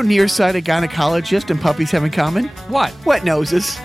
Do nearsighted gynecologists and puppies have in common? What? Wet noses.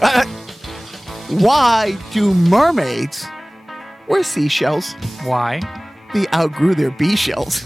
Uh, why do mermaids wear seashells? Why? They outgrew their bee shells.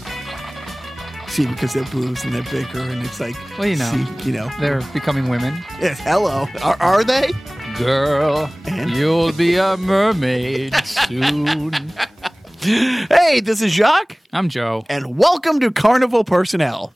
See, because they're boobs and they're bigger, and it's like, Well, you know. see, you know, They're becoming women. yes, hello, are, are they? Girl, And? you'll be a mermaid soon. Hey, this is Jacques, I'm Joe. and welcome to Carnival Personnel.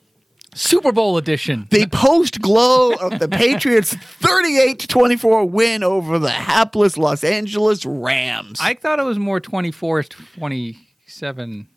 Super Bowl edition. The post glow of the Patriots' 38 to 24 win over the hapless Los Angeles Rams. I thought it was more 24 27.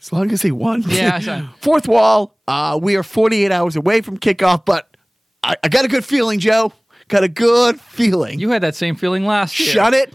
as long as they won. Yeah, Fourth wall. Uh, we are 48 hours away from kickoff, but I, I got a good feeling, Joe. Got a good feeling. You had that same feeling last year. Shut it.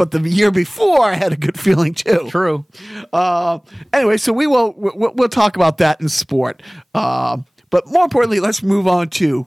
But the year before, I had a good feeling too. True. Uh, anyway, so we will we'll, we'll talk about that in sport. Uh, but more importantly, let's move on to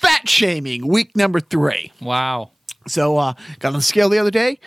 fat shaming, week number three. Wow. So, uh, got on the scale the other day,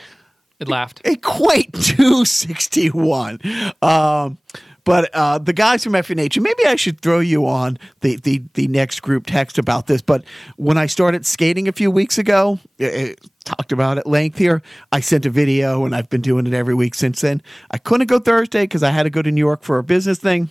It laughed. a quaint 261. Um, but uh, the guys from FNH, and maybe I should throw you on the, the, the next group text about this. But when I started skating a few weeks ago, it talked about at length here. I sent a video, and I've been doing it every week since then. I couldn't go Thursday because I had to go to New York for a business thing.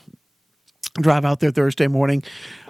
Drive out there Thursday morning,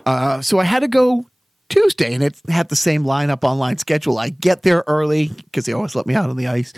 uh, so I had to go Tuesday, and it had the same lineup online schedule. I get there early because they always let me out on the ice.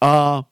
Uh,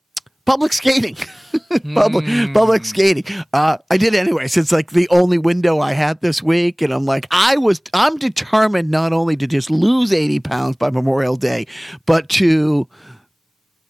public skating, public public skating. Uh, I did anyway. Since like the only window I had this week, and I'm like, I was, I'm determined not only to just lose 80 pounds by Memorial Day, but to.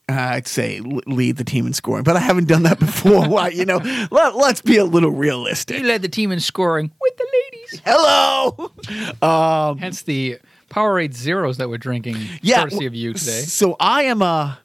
uh, I'd say lead the team in scoring, but I haven't done that before. Why, you know, let, let's be a little realistic. You led the team in scoring with the ladies. Hello. Um, Hence the Powerade Zeros that we're drinking, yeah. courtesy of you today. So I am uh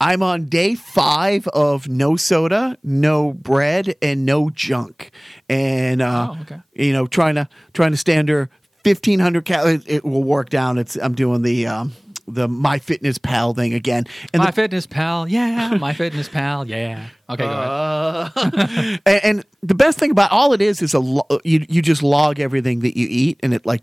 I'm on day five of no soda, no bread, and no junk, and uh, Oh, okay. you know, trying to trying to stand her fifteen hundred calories. It will work down. It's I'm doing the um, the My Fitness Pal thing again, and My the, Fitness Pal, yeah. My Fitness Pal, yeah. Okay, go Uh, ahead. and, and the best thing about all it is is a lo- you you just log everything that you eat, and it like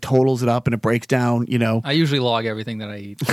totals it up and it breaks down. You know, I usually log everything that I eat.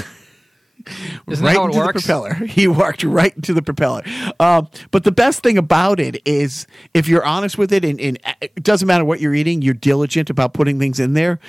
Isn't right that how it into works? the propeller. He walked right into the propeller. Um, but the best thing about it is if you're honest with it, and, and it doesn't matter what you're eating, you're diligent about putting things in there.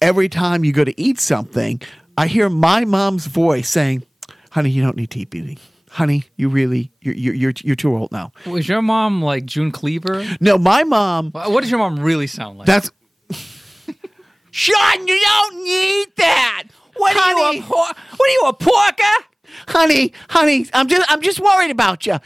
Every time you go to eat something, I hear my mom's voice saying, "Honey, you don't need to eat eating. Honey, you really you're you're you're, you're too old now." Was your mom like June Cleaver? No, my mom. What does your mom really sound like? That's Sean. You don't need that. What are you, a What are you a porker? Honey, honey, I'm just I'm just worried about you.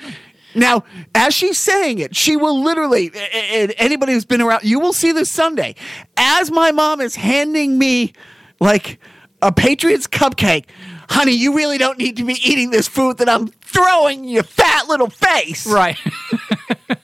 Now, as she's saying it, she will literally, and anybody who's been around, you will see this Sunday. As my mom is handing me like a Patriots cupcake, honey, you really don't need to be eating this food that I'm throwing in your fat little face. right.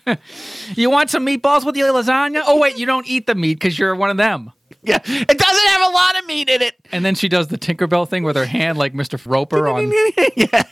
you want some meatballs with your lasagna? Oh wait, you don't eat the meat because you're one of them. Yeah, it doesn't have a lot of meat in it. And then she does the Tinkerbell thing with her hand, like Mr. Roper on. yeah.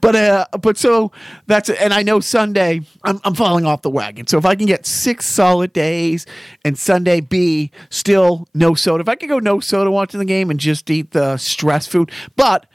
but uh but so that's and I know Sunday I'm I'm falling off the wagon. So if I can get six solid days and Sunday be still no soda, if I could go no soda watching the game and just eat the stress food, but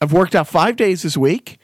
I've worked out five days this week.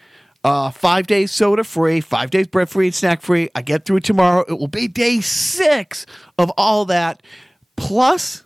Uh, five days soda free, five days bread free and snack free. I get through tomorrow. It will be day six of all that, plus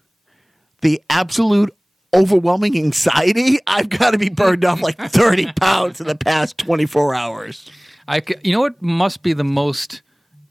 the absolute overwhelming anxiety. I've got to be burned off like 30 pounds in the past 24 hours. I, you know what must be the most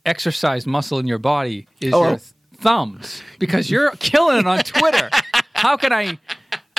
exercised muscle in your body is Oh. your th- thumbs because you're killing it on Twitter. How can I?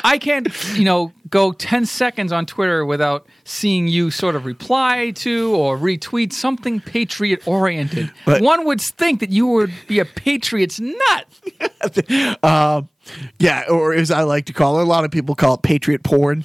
I can't, you know, go 10 seconds on Twitter without seeing you sort of reply to or retweet something patriot oriented. One would think that you would be a patriot's nut. Um, yeah, or as I like to call it, a lot of people call it patriot porn.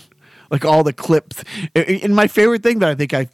Like all the clips. And my favorite thing that I think I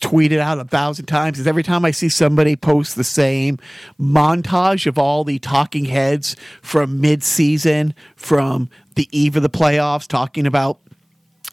tweeted out a thousand times is every time I see somebody post the same montage of all the talking heads from mid-season, from the eve of the playoffs, talking about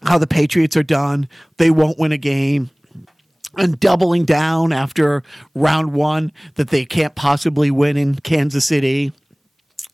how the Patriots are done, they won't win a game, and doubling down after round one that they can't possibly win in Kansas City.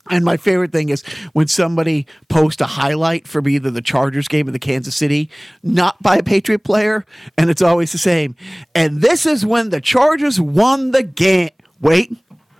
And my favorite thing is when somebody posts a highlight from either the Chargers game or the Kansas City, not by a Patriot player, and it's always the same. And this is when the Chargers won the game. Wait,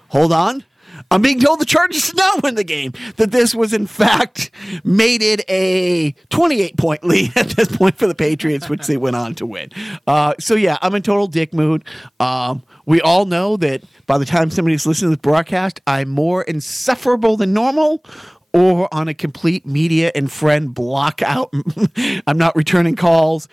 hold on. I'm being told the Chargers did not win the game. That this was in fact made it a 28 point lead at this point for the Patriots, which they went on to win. Uh, so yeah, I'm in total dick mood. Um, we all know that by the time somebody's listening to this broadcast, I'm more insufferable than normal or on a complete media and friend block out. I'm not returning calls,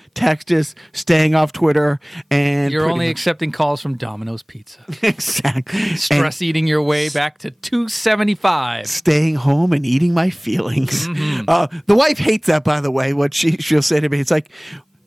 texts, staying off Twitter, and You're only much- accepting calls from Domino's Pizza. exactly And Stress eating your way back to 275. staying home and eating my feelings. Uh, the wife hates that, by the way. What she she'll say to me, it's like,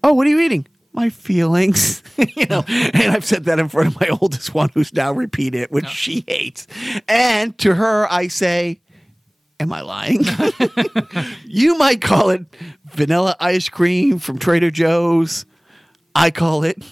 "Oh, what are you eating?" My feelings, you know, and I've said that in front of my oldest one, who's now repeated it, which she hates. And to her, I say, Am I lying? you might call it vanilla ice cream from Trader Joe's. I call it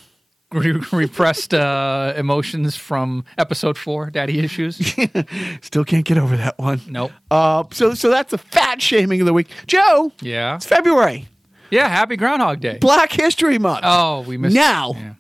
repressed uh, emotions from episode four, Daddy Issues. still can't get over that one. Nope. Uh, so so that's the fat shaming of the week. Joe, Yeah. it's February, Yeah. Happy Groundhog Day. Black History Month. Oh, we missed Now- Yeah.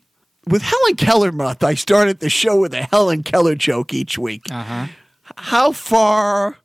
With Helen Keller Month, I started the show with a Helen Keller joke each week. Uh huh. How far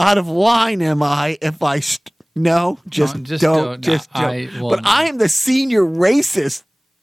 out of line am I if I st- no, just, No, just don't, don't. just No, don't. I but not. I am the senior racist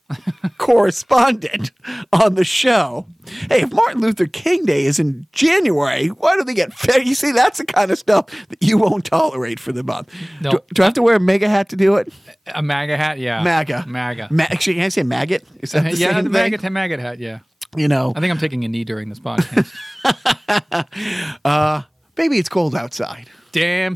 correspondent on the show. Hey, if Martin Luther King Day is in January, why do they get fair? You see, that's the kind of stuff that you won't tolerate for the month. No. Do, do I have to wear a mega hat to do it? A MAGA hat. Yeah. MAGA. MAGA. Ma- actually, can I say maggot? Is that the yeah, same the thing? MAGA, MAGA hat. Yeah. You know, I think I'm taking a knee during this podcast. Uh, maybe it's cold outside. Damn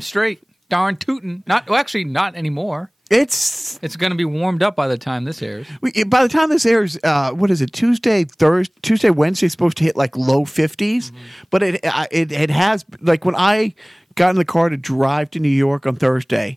straight. Darn tootin'. Not well, actually not anymore. It's It's going to be warmed up by the time this airs. we, by the time this airs, uh, what is it? Tuesday, Thursday, Tuesday, Wednesday is supposed to hit like low 50s, Mm-hmm. but it, I- it it has like when I got in the car to drive to New York on Thursday,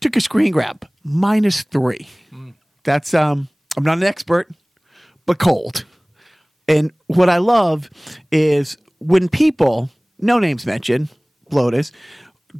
took a screen grab minus three. Mm. That's um, I'm not an expert, but cold. And what I love is when people, no names mentioned, Blotus,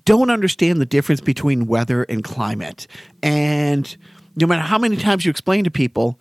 don't understand the difference between weather and climate. And no matter how many times you explain to people,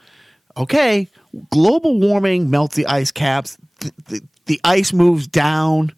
okay, global warming melts the ice caps, the, the, the ice moves down,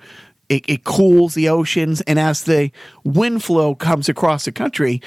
it, it cools the oceans, and as the wind flow comes across the country,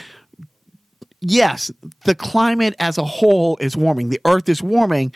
yes, the climate as a whole is warming. The earth is warming.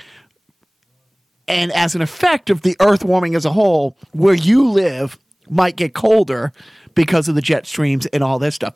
And as an effect of the earth warming as a whole, where you live might get colder because of the jet streams and all that stuff.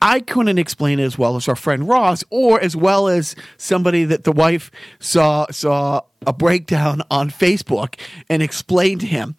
I couldn't explain it as well as our friend Ross, or as well as somebody that the wife saw saw a breakdown on Facebook and explained to him.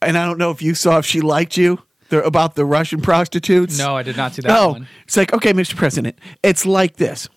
And I don't know if you saw if she liked you the, about the Russian prostitutes. No, I did not see that No, one. it's like, okay, Mr. President, it's like this.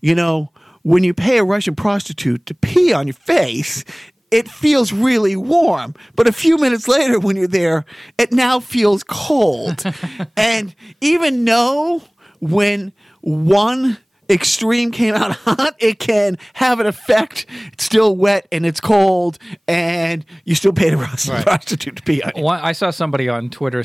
You know, when you pay a Russian prostitute to pee on your face, it feels really warm. But a few minutes later, when you're there, it now feels cold. and even though when one extreme came out hot, it can have an effect. It's still wet and it's cold, and you still pay the Russian Right. prostitute to pee on you. I saw somebody on Twitter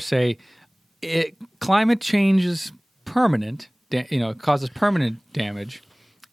say, it, "Climate change is permanent. Da- you know, it causes permanent damage,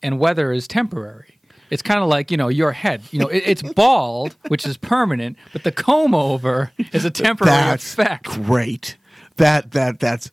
and weather is temporary." It's kind of like you know your head. You know, it, it's bald, which is permanent, but the comb over is a temporary That's effect. great. That that that's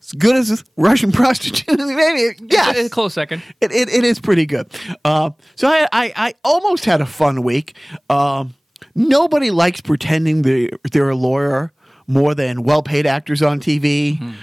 as good as Russian prostitute. Maybe yes, A close second. it, it, it is pretty good. Uh, so I, I I almost had a fun week. Um, nobody likes pretending they they're a lawyer more than well paid actors on TV.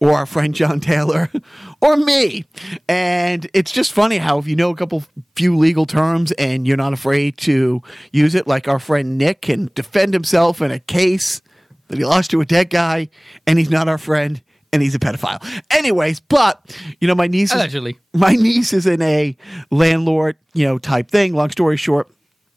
Or our friend John Taylor, or me, and it's just funny how if you know a couple few legal terms and you're not afraid to use it, like our friend Nick can defend himself in a case that he lost to a dead guy, and he's not our friend, and he's a pedophile. Anyways, but you know, my niece is, Allegedly. my niece is in a landlord, you know, type thing. Long story short,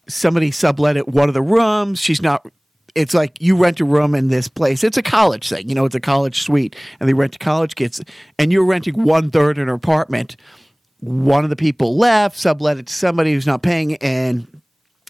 somebody sublet it one of the rooms. She's not. It's like you rent a room in this place. It's a college thing, you know. It's a college suite, and they rent to college kids, and you're renting one third an apartment. one of the people left, sublet it to somebody who's not paying, and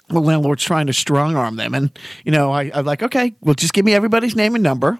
the landlord's trying to strong arm them. And you know, I, I'm like, okay, well, just give me everybody's name and number,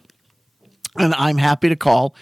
and I'm happy to call.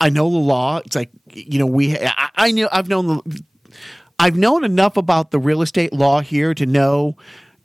I know the law. It's like you know, we. I, I knew. I've known the. I've known enough about the real estate law here to know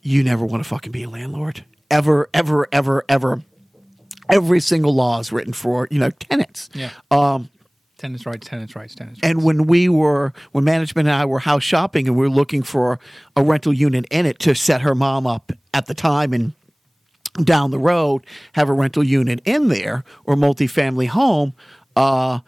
you never want to fucking be a landlord ever, ever, ever, ever. Every single law is written for you know tenants. Yeah. Um, tenants' rights, tenants' rights, tenants' rights. and when we were, when management and I were house shopping and we were looking for a rental unit in it to set her mom up at the time and down the road have a rental unit in there or multifamily home, uh,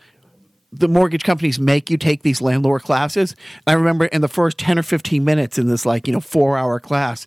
the mortgage companies make you take these landlord classes. I remember in the first 10 or 15 minutes in this like, you know, four hour class,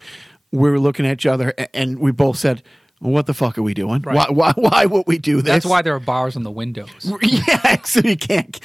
we were looking at each other and we both said, what the fuck are we doing? Right. Why, why, why would we do this? That's why there are bars on the windows. yeah, so you can't.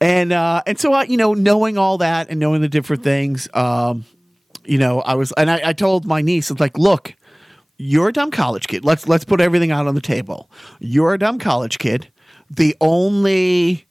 And uh, and so I, you know, knowing all that and knowing the different things, um, you know, I was, and I, I told my niece, it's like, look, you're a dumb college kid. Let's let's put everything out on the table. You're a dumb college kid. The only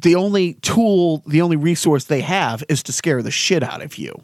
the only tool, the only resource they have is to scare the shit out of you.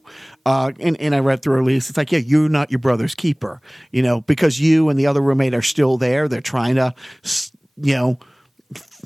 Uh, and, and I read through her lease. It's like, yeah, you're not your brother's keeper, you know, because you and the other roommate are still there. They're trying to, you know,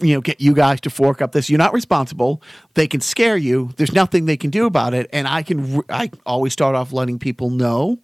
you know, get you guys to fork up this. You're not responsible. They can scare you. There's nothing they can do about it. And I can, I always start off letting people know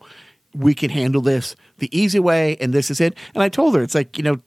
we can handle this the easy way, and this is it. And I told her, it's like, you know,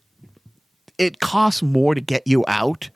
it costs more to get you out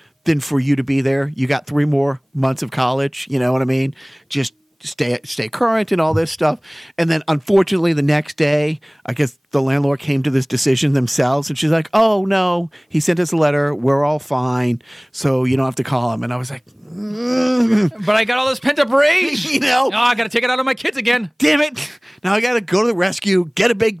than for you to be there. You got three more months of college. You know what I mean? Just stay stay current and all this stuff. And then unfortunately, the next day, I guess the landlord came to this decision themselves, and she's like, "Oh no, he sent us a letter. We're all fine, so you don't have to call him." And I was like, mm. but I got all this pent up rage. you know. Oh, I got to take it out on my kids again. Damn it! Now I got to go to the rescue, get a big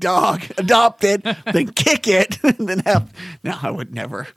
dog, adopt it, then kick it, and then have. No, I would never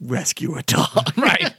rescue a dog. Right.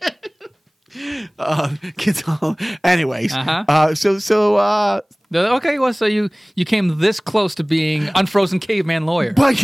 uh, kids all, anyways Uh-huh. uh, so so uh okay, well, so you you came this close to being unfrozen caveman lawyer. but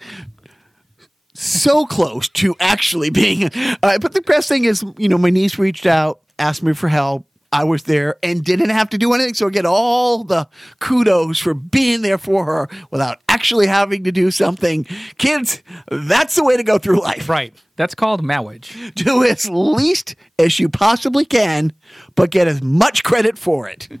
so close to actually being uh, but the best thing is you know my niece reached out asked me for help I was there and didn't have to do anything. So I get all the kudos for being there for her without actually having to do something. Kids, that's the way to go through life. Right. That's called marriage. Do as least as you possibly can, but get as much credit for it. And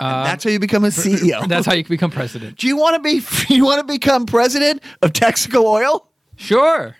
uh, that's how you become a CEO. That's how you can become president. Do you want to be? You want to become president of Texaco Oil? Sure.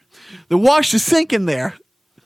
The wash is sinking there.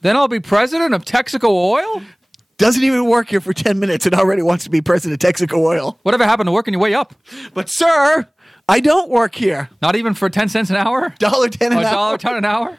Then I'll be president of Texaco Oil. Doesn't even work here for ten minutes and already wants to be president of Texaco Oil. Whatever happened to working your way up? But sir, I don't work here. Not even for ten cents an hour. Dollar ten A an dollar hour. ton an hour.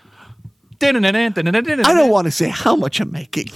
I don't want to say how much I'm making.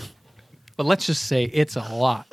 But let's just say it's a lot.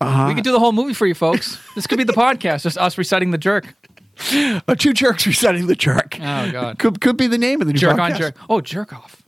Uh-huh. We could do the whole movie for you folks. This could be the podcast, just us reciting the jerk. Uh, two jerks reciting the jerk. Oh, God. Could could be the name of the Jerk podcast. on jerk. Oh, jerk off.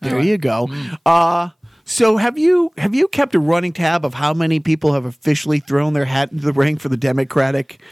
There you go. Uh so have you have you kept a running tab of how many people have officially thrown their hat into the ring for the Democratic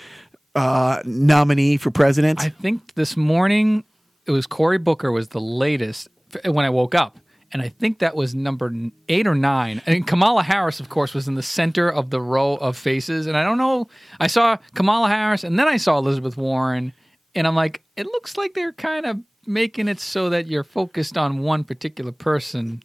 uh, nominee for president? I think this morning it was Cory Booker was the latest when I woke up. And I think that was number eight or nine. And Kamala Harris, of course, was in the center of the row of faces. And I don't know. I saw Kamala Harris and then I saw Elizabeth Warren. And I'm like, it looks like they're kind of making it so that you're focused on one particular person.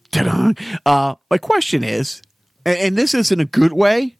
Uh, my question is, and, and this isn't a good way.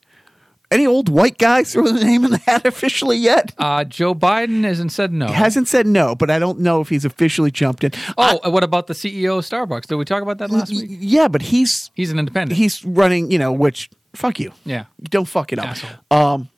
Any old white guy throw the name in the hat officially yet? Uh, Joe Biden hasn't said no. Hasn't said no, but I don't know if he's officially jumped in. oh, uh, what about the CEO of Starbucks? Did we talk about that last week? Yeah, but he's He's an independent. he's running. You know, which fuck you. yeah. Don't fuck it up. Um,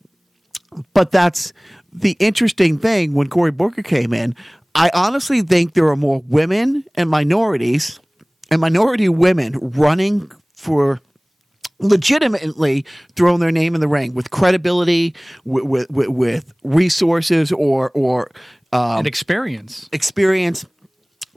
but that's the interesting thing when Cory Booker came in. I honestly think there are more women and minorities and minority women running for legitimately throwing their name in the ring with credibility, with with, with, with resources or or um, and experience. experience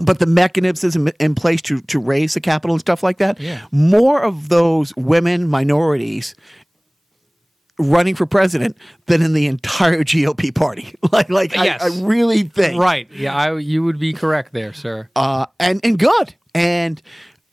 but the mechanisms in, in place to, to raise the capital and stuff like that Yeah. more of those women minorities running for president than in the entire GOP party like like Yes. I, I really think Right. Yeah, I, you would be correct there, sir. uh, and and good. And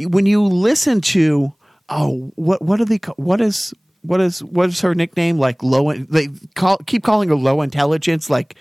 when you listen to oh, what what are they? What is what is what is her nickname? Like low. They call keep calling her low intelligence. Like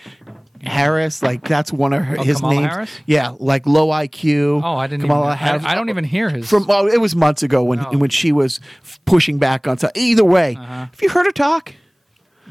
Harris. Like that's one of her Oh, his Kamala names. Harris? Yeah, like low IQ. Oh, I didn't. Kamala even, Harris. I, I don't even hear his. From oh, it was months ago when Oh. when she was pushing back on. Either way, Uh-huh. have you heard her talk?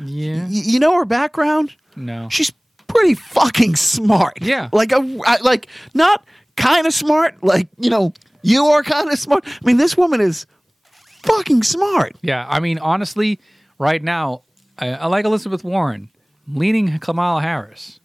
yeah. Y- you know her background. No. She's pretty fucking smart. Yeah. Like a I- like not kind of smart. Like you know you are kind of smart. I mean, this woman is fucking smart. Yeah, I mean, honestly, right now, I, I like Elizabeth Warren. Leaning Kamala Harris.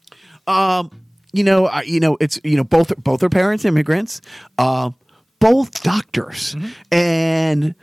You know, I, you know, it's you know both both her parents immigrants, um, both doctors, and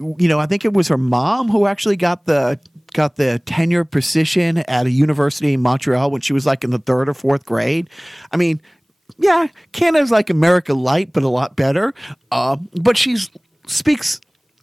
you know, I think it was her mom who actually got the got the tenure position at a university in Montreal when she was like in the third or fourth grade. I mean, yeah, Canada's like America light, but a lot better. Uh, but she's speaks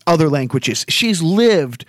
other languages. She's lived.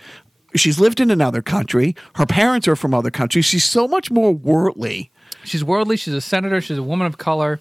She's lived in another country. Her parents are from other countries. She's so much more worldly. She's worldly. She's a senator. She's a woman of color.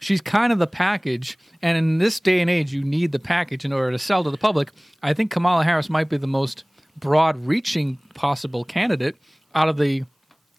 She's kind of the package. And in this day and age, you need the package in order to sell to the public. I think Kamala Harris might be the most broad reaching possible candidate out of the,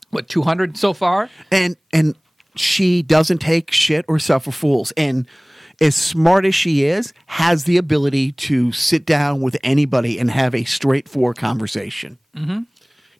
what, 200 so far? and and she doesn't take shit or suffer fools and as smart as she is has the ability to sit down with anybody and have a straightforward conversation mm-hmm.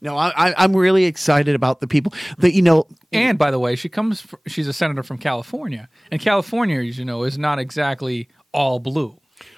no I, I, i'm really excited about the people that you know And by the way, she comes. fr- She's a senator from California, and California, as you know, is not exactly all blue.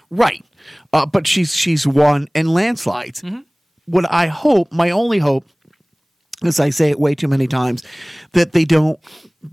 right uh, but she's she's won and landslides what i hope my only hope as I say it way too many times, that they don't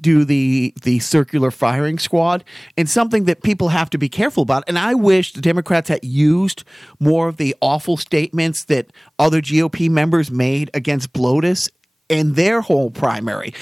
do the the circular firing squad and something that people have to be careful about. And I wish the Democrats had used more of the awful statements that other GOP members made against Blotus in their whole primary.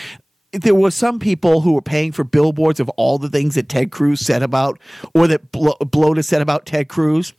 There were some people who were paying for billboards of all the things that Ted Cruz said about, or that Blo- Blotus said about Ted Cruz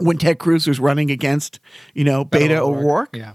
when Ted Cruz was running against, you know, Beto O'Rourke Yeah.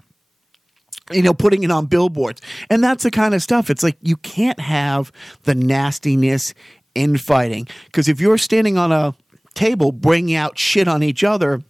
You know, putting it on billboards. And that's the kind of stuff. It's like you can't have the nastiness in fighting. Because if you're standing on a table bringing out shit on each other,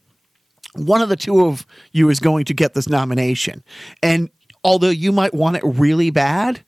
one of the two of you is going to get this nomination. And although you might want it really bad,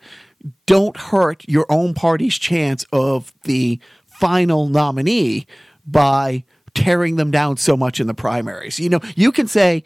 don't hurt your own party's chance of the final nominee by tearing them down so much in the primaries. You know, you can say,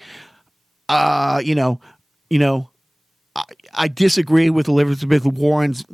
uh, you know, you know, I, disagree with Elizabeth Warren's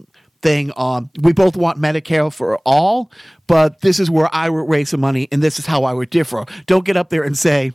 thing on we both want Medicare for all, but this is where I would raise some money and this is how I would differ. Don't get up there and say,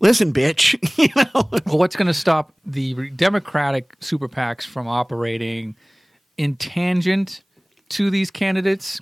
listen, bitch, you know. Well, what's going to stop the Democratic super PACs from operating in tangent to these candidates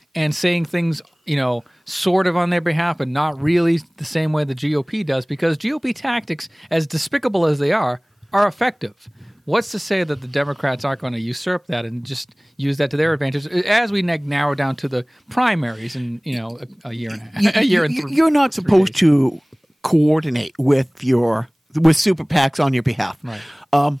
and saying things, you know, sort of on their behalf, but not really the same way the GOP does? Because GOP tactics, as despicable as they are, are effective. What's to say that the Democrats aren't going to usurp that and just use that to their advantage as we narrow down to the primaries in you know a, a year and a, half, a year and You- three, You're not supposed days. to coordinate with your with super PACs on your behalf. Right. Um,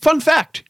fun fact: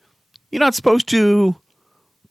you're not supposed to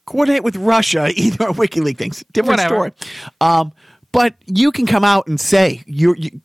coordinate with Russia either. on WikiLeaks things, different Whatever. story. Um, but you can come out and say you're, you,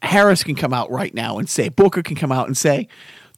Harris can come out right now and say Booker can come out and say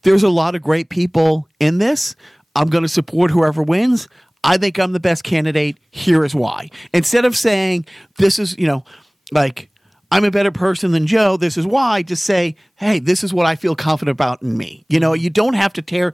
there's a lot of great people in this. I'm going to support whoever wins. I think I'm the best candidate. Here is why. Instead of saying this is, you know, like I'm a better person than Joe. This is why. Just say, hey, this is what I feel confident about in me. You know, you don't have to tear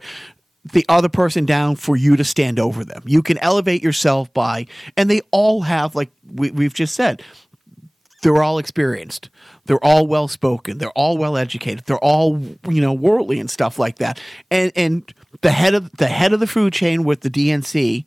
the other person down for you to stand over them. You can elevate yourself by, and they all have, like we, we've just said, they're all experienced. They're all well spoken. They're all well educated. They're all you know worldly and stuff like that. And and the head of the head of the food chain with the DNC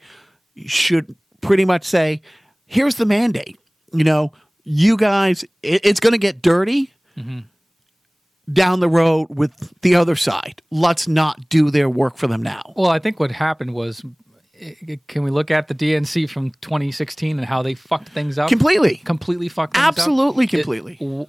should pretty much say, "Here's the mandate. You know, you guys, it, it's going to get dirty." Mm-hmm. Down the road with the other side. Let's not do their work for them now. Well, I think what happened was, can we look at the DNC from 2016 and how they fucked things up? Completely. completely fucked up? Absolutely, It- completely. w-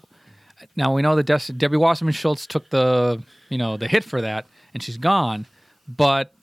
now we know that Des- Debbie Wasserman Schultz took the you know the hit for that, and she's gone. But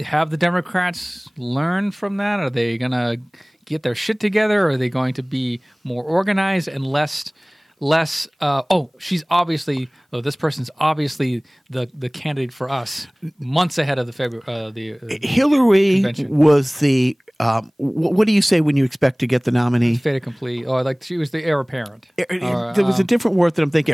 have the Democrats learned from that? Are they gonna get their shit together? Are they going to be more organized and less less. Uh, oh, she's obviously. Oh, this person's obviously the the candidate for us months ahead of the February. Uh, the uh, Hillary Convention. was the. Um, wh- what do you say when you expect to get the nominee? fait accompli. Or like she was the heir apparent. It- it- Or, there was a um, different word that I'm thinking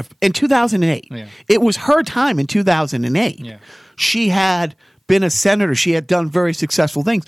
of. In 2008, Yeah. it was her time in 2008. Yeah. She had been a senator. She had done very successful things.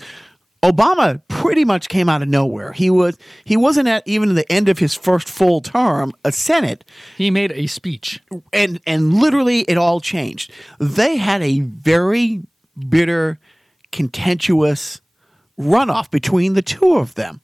Obama pretty much came out of nowhere. He was he wasn't at even the end of his first full term a Senate, he made a speech. and and literally it all changed. They had a very bitter, contentious runoff between the two of them.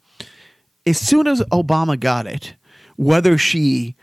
As soon as Obama got it, whether she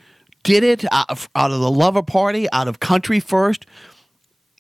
did it out of, out of the lover party, out of country first,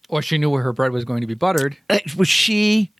Or she knew where her bread was going to be buttered. it was she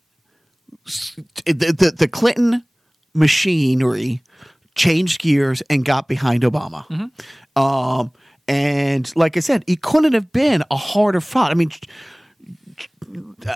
the, the, the Clinton machinery changed gears and got behind Obama. Um, and like I said, it couldn't have been a harder fought. I mean,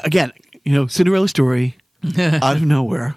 again, you know, Cinderella story out of nowhere,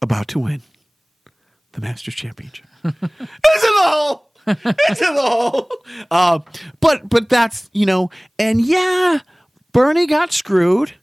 about to win the Masters Championship. it's in the hole. It's in the hole. Uh, but but that's you know, and yeah, Bernie got screwed.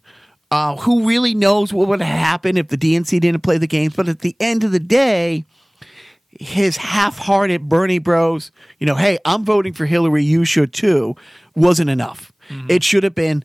Uh, who really knows what would happen if the DNC didn't play the games? But at the end of the day, his half-hearted Bernie Bros, you know, hey, I'm voting for Hillary, you should too, wasn't enough. It should have been,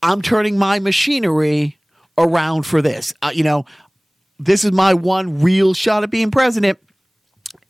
I'm turning my machinery around for this. Uh, you know, this is my one real shot at being president.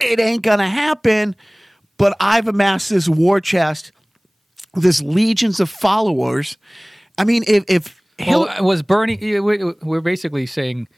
It ain't gonna happen, but I've amassed this war chest, this legions of followers. I mean, if if Well, was Bernie? we- We're basically saying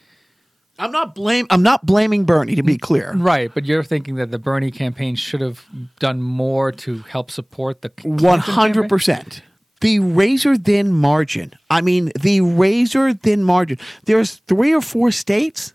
I'm not blame, I'm not blaming Bernie to be clear. right, but you're thinking that the Bernie campaign should have done more to help support the One hundred percent. The razor thin margin. I mean, the razor thin margin. There's three or four states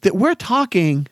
that we're talking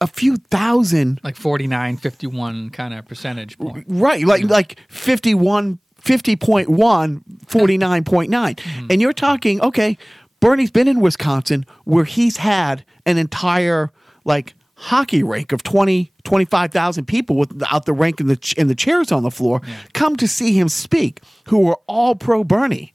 a few thousand. like 49, 51 kind of percentage point. Right, like like 51 50.1, 49.9. Mm-hmm. And you're talking, okay, Bernie's been in Wisconsin where he's had an entire like hockey rink of 20 25,000 people without the rank in the ch- in the chairs on the floor come to see him speak who are all pro Bernie.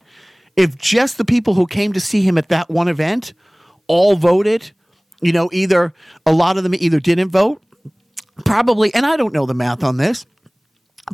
If just the people who came to see him at that one event all voted, you know, either a lot of them either didn't vote, probably, and I don't know the math on this,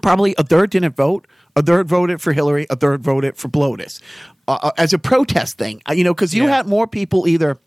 probably a third didn't vote, a third voted for Hillary, a third voted for Blotus uh, uh, as a protest thing. Uh, you know, because you Yeah. had more people either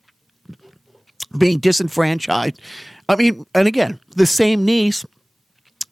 being disenfranchised. I mean, and again, the same niece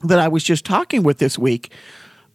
that I was just talking with this week,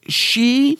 she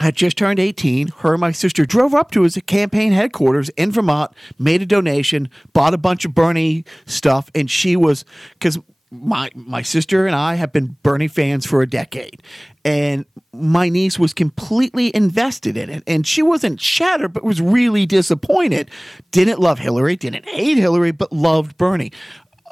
had just turned 18. Her and my sister drove up to his campaign headquarters in Vermont, made a donation, bought a bunch of Bernie stuff, and she was because my my sister and I have been Bernie fans for a decade, and my niece was completely invested in it, and she wasn't shattered, but was really disappointed. Didn't love Hillary, didn't hate Hillary, but loved Bernie.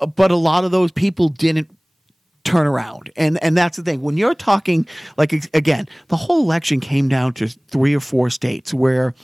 Uh, But a lot of those people didn't turn around. And and that's the thing. When you're talking like again, the whole election came down to three or four states where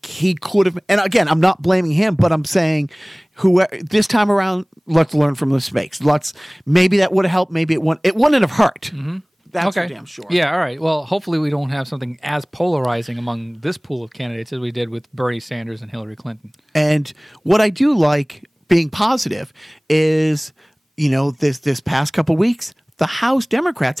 he could have and again, I'm not blaming him, but I'm saying who this time around, let's learn from the mistakes. Let's maybe that would have helped, maybe it wouldn't it wouldn't have hurt. Mm-hmm. That's okay. for damn sure. Yeah, all right. Well, hopefully we don't have something as polarizing among this pool of candidates as we did with Bernie Sanders and Hillary Clinton. And what I do like being positive is, you know, this this past couple weeks, the House Democrats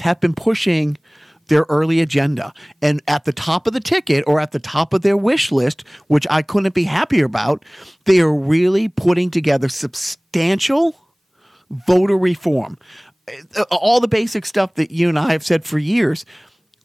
have been pushing their early agenda. And at the top of the ticket or at the top of their wish list, which I couldn't be happier about, they are really putting together substantial voter reform. Uh, All the basic stuff that you and I have said for years.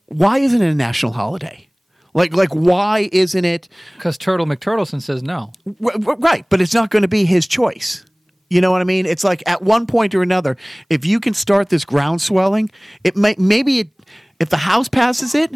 Why isn't it a national holiday? Like, like, why isn't it? Because Turtle McTurtleson says no. Right, but it's not going to be his choice. You know what I mean? It's like at one point or another, if you can start this ground swelling, it may maybe it, if the House passes it,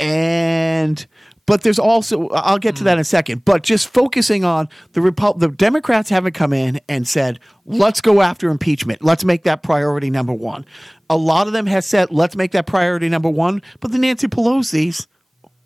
and but there's also I'll get to that in a second. But just focusing on the Repub- the Democrats haven't come in and said let's go after impeachment. Let's make that priority number one. A lot of them have said let's make that priority number one, but the Nancy Pelosi's,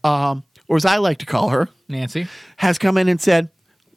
um, or as I like to call her, Nancy. has come in and said,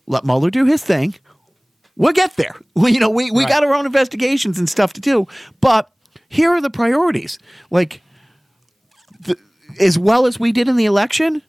let Mueller do his thing. we'll get there. We, you know, we, we Right. got our own investigations and stuff to do, but here are the priorities. Like, the, as well as we did in the election,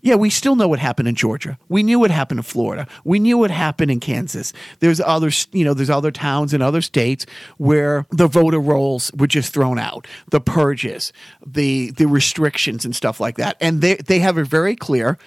yeah, we still know what happened in Georgia. We knew what happened in Florida. We knew what happened in Kansas. There's other, you know, there's other towns in other states where the voter rolls were just thrown out, the purges, the the restrictions and stuff like that. And they they have a very clear,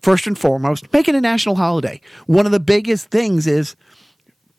first and foremost, make it a national holiday. One of the biggest things is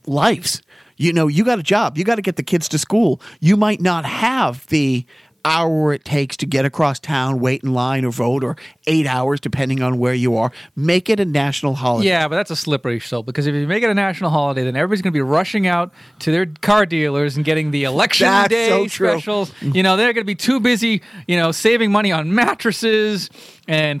lives. You know, you got a job, you got to get the kids to school. You might not have the hour it takes to get across town, wait in line or vote, or eight hours depending on where you are. Make it a national holiday. Yeah, but that's a slippery slope because if you make it a national holiday, then everybody's going to be rushing out to their car dealers and getting the election That's day so true. specials. You know, they're going to be too busy, you know, saving money on mattresses and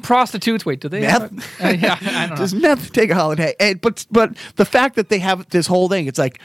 prostitutes. Wait, do they? Meth? Have, uh, yeah, I don't know. Does meth take a holiday? And, but but the fact that they have this whole thing, it's like,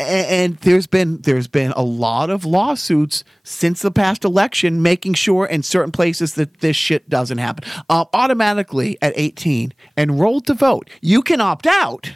and there's been there's been a lot of lawsuits since the past election, making sure in certain places that this shit doesn't happen. Um, automatically at 18, enrolled to vote, you can opt out.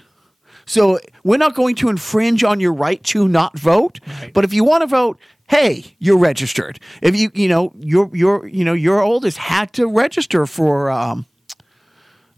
So we're not going to infringe on your right to not vote. Right. But if you want to vote, hey, you're registered. If you you know your your you know your oldest had to register for um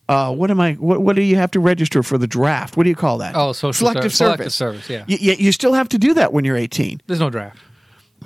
uh what am I what what do you have to register for the draft? What do you call that? Oh, social selective ser- service. selective service, yeah. Y- you still have to do that when you're 18. There's no draft.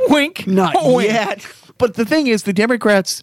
Wink. Not Wink. yet. But the thing is, the Democrats,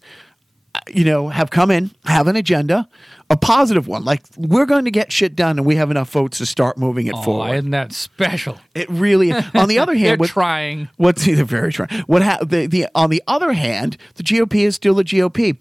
uh, you know, have come in, have an agenda, a positive one. Like we're going to get shit done, and we have enough votes to start moving it Oh, forward. isn't that special? It really. On the other They're hand, with, trying. What's the very trying? What ha- the, the on the other hand, the GOP is still the GOP.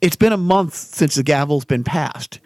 It's been a month since the gavel's been passed.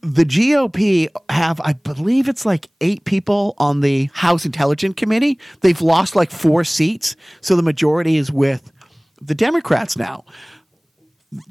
The GOP have, I believe, it's like eight people on the House Intelligence Committee. They've lost like four seats, so the majority is with the Democrats now.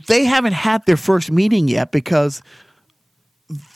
They haven't had their first meeting yet because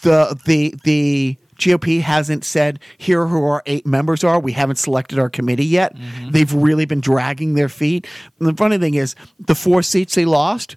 the the the GOP hasn't said here who our eight members are. We haven't selected our committee yet. Mm-hmm. They've really been dragging their feet. And the funny thing is, the four seats they lost,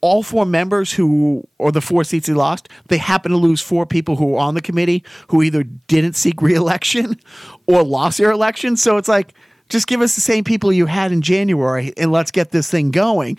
all four members who, or the four seats he lost, they happen to lose four people who were on the committee who either didn't seek reelection or lost their election. So it's like, just give us the same people you had in January and let's get this thing going.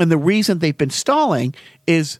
And the reason they've been stalling is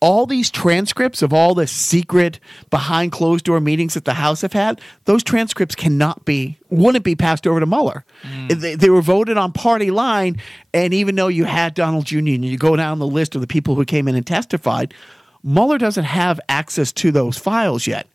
all these transcripts of all the secret behind closed door meetings that the House have had, those transcripts cannot be, wouldn't be passed over to Mueller. Mm. They, they were voted on party line. And even though you had Donald Jr. and you go down the list of the people who came in and testified, Mueller doesn't have access to those files yet.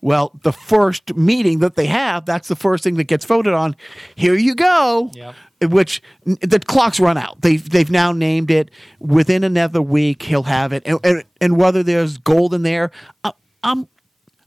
Well, the first meeting that they have, that's the first thing that gets voted on. Here you go. Yep. Which the clock's run out. They've they've now named it. Within another week, he'll have it. And and, and whether there's gold in there, I, I'm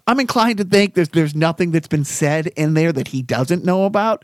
I'm inclined to think there's there's nothing that's been said in there that he doesn't know about.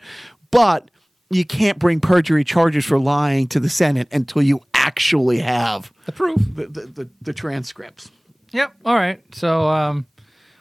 But you can't bring perjury charges for lying to the Senate until you actually have The proof. the the, the, the transcripts. Yep. All right. So, um,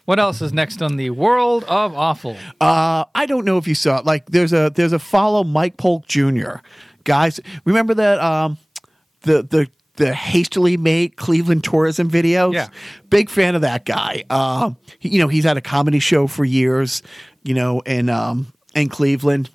what else is next on the world of awful? Uh, I don't know if you saw it. Like, there's a there's a follow Mike Polk Jr. Guys, remember that um, the the the hastily made Cleveland tourism videos? Yeah. big fan of that guy. Um, he- you know, he's had a comedy show for years. You know, in um in Cleveland,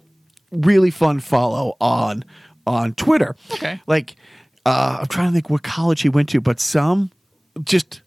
really fun follow on on Twitter. Okay. like uh, I'm trying to think what college he went to, but some just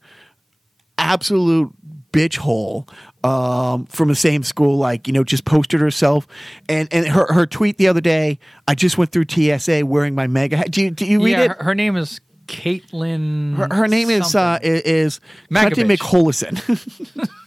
absolute bitch hole um, from the same school, like, you know, just posted herself. And and her, her tweet the other day, I just went through TSA wearing my mega hat. Do you, do you read yeah, it? her, her name is Caitlin. Her, her name is uh, something. is Clinton Magovich. McHolison.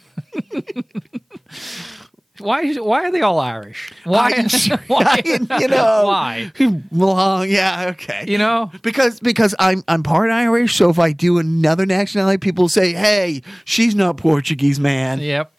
why? is- Why are they all Irish? Why? why? you know, Why? Long, yeah, okay. You know? because because I'm I'm part Irish, so if I do another nationality, people say, "Hey, she's not Portuguese, man." Yep.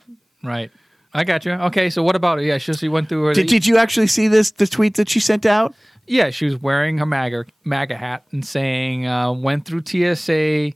Right. I got you. Okay. So what about it? Yeah, she, she went through her. Did, did you actually see this the tweet that she sent out? yeah, she was wearing her MAGA MAGA hat and saying, uh, "Went through TSA."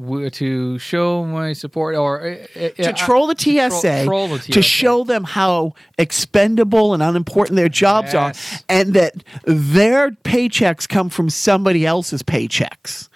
W- To show my support, or uh, uh, to troll the to tro- TSA, troll the to TSA. show them how expendable and unimportant their jobs Yes. are, and that their paychecks come from somebody else's paychecks.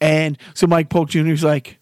And so Mike Polk Jr. is like,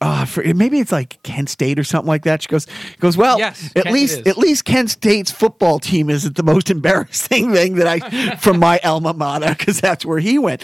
uh, for, maybe it's like Kent State or something like that. She goes, goes well. Yes, at Kent least at least Kent State's football team isn't the most embarrassing thing that I from my alma mater because that's where he went,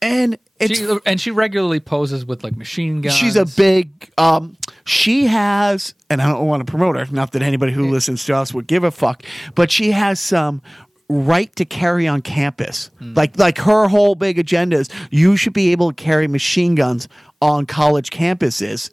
and it's She, and she regularly poses with like machine guns. She's a big. Um, she has, and I don't want to promote her. Not that anybody who listens to us would give a fuck, but she has some right to carry on campus. Hmm. Like, like her whole big agenda is you should be able to carry machine guns on college campuses.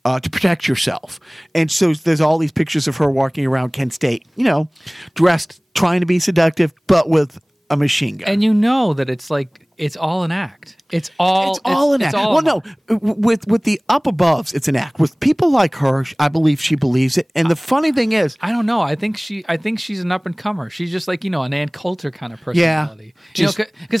Uh, to protect yourself, and so there's all these pictures of her walking around Kent State, you know, dressed, trying to be seductive, but with a machine gun. and you know that it's like it's all an act. It's all it's all an act. well, no, with with the up aboves, it's an act. With people like her, I believe she believes it. And the funny thing is, I don't know. I think she. I think she's an up and comer. She's just like you know an Ann Coulter kind of personality. yeah, just, you know, because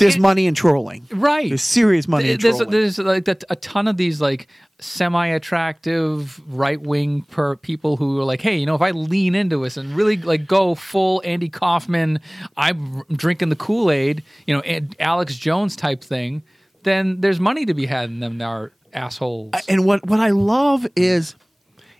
there's money in trolling, right. There's serious money in There's, trolling. there's like that, a ton of these like semi-attractive right-wing per people who are like, hey, you know, if I lean into this and really like go full Andy Kaufman, I'm drinking the Kool-Aid, you know, and Alex Jones type thing, then there's money to be had in them. Are assholes. and what what I love is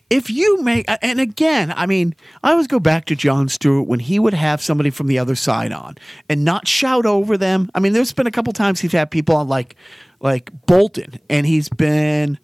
if you make and again, I mean, I always go back to Jon Stewart when he would have somebody from the other side on and not shout over them. I mean, there's been a couple times he's had people on like like Bolton, and he's been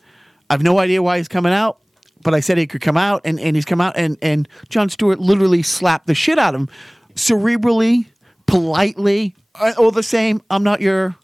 I've no idea why he's coming out. But I said he could come out, and, and he's come out, and, and Jon Stewart literally slapped the shit out of him, cerebrally, politely. Uh, all the same, I'm not your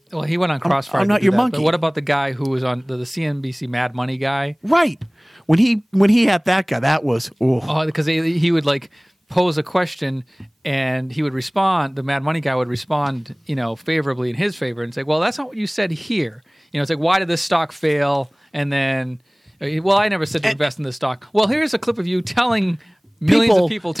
well, he went on Crossfire. I'm to not your that, monkey. But what about the guy who was on the, the CNBC Mad Money guy? right. When he when he had that guy, that was oh, Oh, because he, he would like pose a question and he would respond. The Mad Money guy would respond, you know, favorably in his favor and say, "Well, that's not what you said here." You know, it's like, "Why did this stock fail?" And then, uh, well, I never said to invest in this stock. Well, here's a clip of you telling millions people, of people to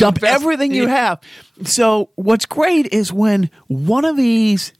dump invest- everything you have. So what's great is when one of these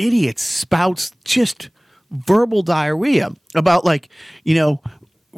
idiots spouts just verbal diarrhea about like you know.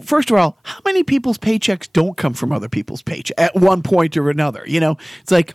First of all, how many people's paychecks don't come from other people's paycheck at one point or another? You know, it's like,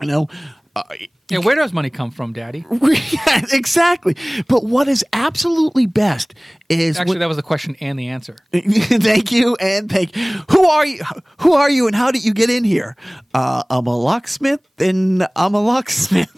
you know, uh, Yeah, where does money come from, Daddy? yeah, exactly. But what is absolutely best is Actually, when- that was the question and the answer. thank you and thank who are you who are you and how did you get in here uh, i'm a locksmith and i'm a locksmith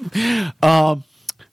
um,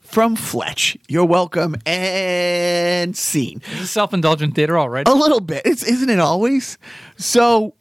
from fletch. You're welcome and scene This is self-indulgent theater already. a little bit. It's, isn't it always? So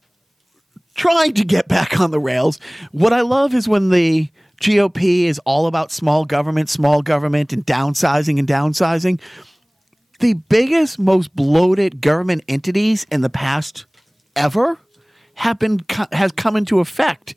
trying to get back on the rails what i love is when the gop is all about small government small government and downsizing and downsizing. The biggest, most bloated government entities in the past ever have been has come into effect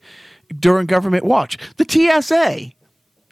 during government watch. The TSA,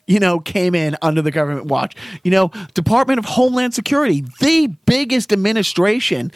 you know, came in under the government watch. You know, Department of Homeland Security, the biggest administration,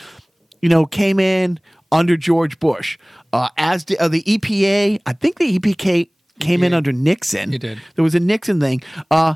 you know, came in under George Bush. Uh, as the, uh, the EPA, I think the EPK came in under Nixon. It did. There was a Nixon thing. Uh,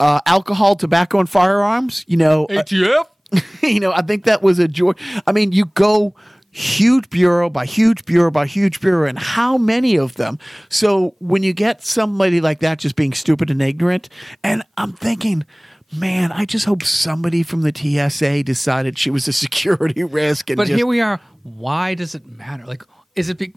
uh, alcohol, tobacco, and firearms. You know, uh, ATF. you know, I think that was a joy. I mean, you go huge bureau by huge bureau by huge bureau, and how many of them? So when you get somebody like that just being stupid and ignorant, and I'm thinking, man, I just hope somebody from the TSA decided she was a security risk. And But just, here we are. Why does it matter? Like, is it be-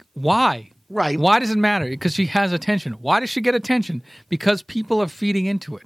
why? Right. Why does it matter? Because she has attention. Why does she get attention? Because people are feeding into it.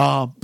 Um,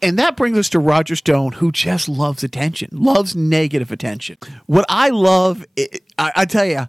and that brings us to Roger Stone, who just loves attention, loves negative attention. What I love, I, I, I tell you,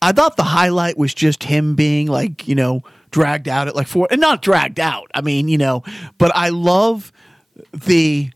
I thought the highlight was just him being like, you know, dragged out at like four, and not dragged out. I mean, you know, but I love the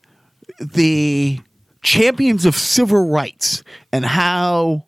the champions of civil rights and how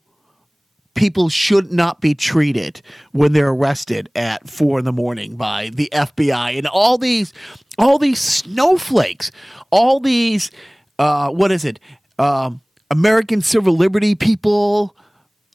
people should not be treated when they're arrested at four in the morning by the FBI and all these all these snowflakes, all these uh, what is it? Um, American civil liberty people.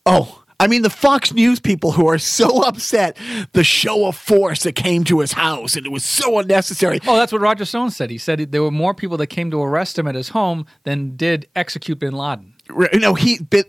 Oh, I mean the Fox News people who are so upset the show of force that came to his house and it was so unnecessary. Oh, that's what Roger Stone said. He said there were more people that came to arrest him at his home than did execute bin Laden. You know he bin,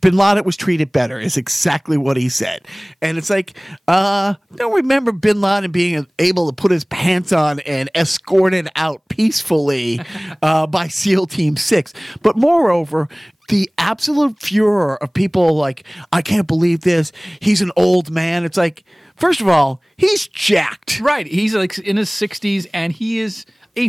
bin Laden was treated better is exactly what he said and it's like uh don't remember bin Laden being able to put his pants on and escorted out peacefully uh, by SEAL Team 6 but moreover the absolute furor of people like, I can't believe this. He's an old man. It's like, first of all, he's jacked. Right. He's like in his 60s and he is a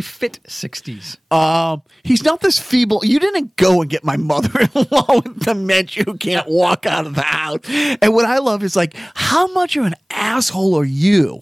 fit 60s. Um, he's not this feeble. You didn't go and get my mother-in-law with dementia who can't walk out of the house. And what I love is like, how much of an asshole are you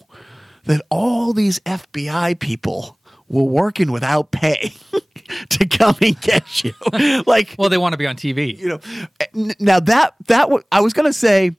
that all these FBI people were working without pay to come and get you? like, Well, they want to be on TV. you know now that that i was going to say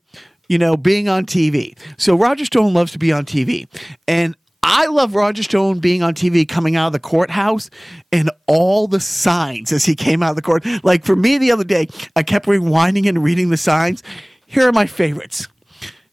you know being on tv so roger stone loves to be on tv and i love roger stone being on tv coming out of the courthouse and all the signs as he came out of the court like for me the other day i kept rewinding and reading the signs here are my favorites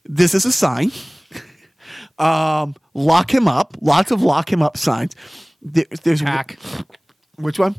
this is a sign um lock him up lots of lock him up signs there, there's Hack. which one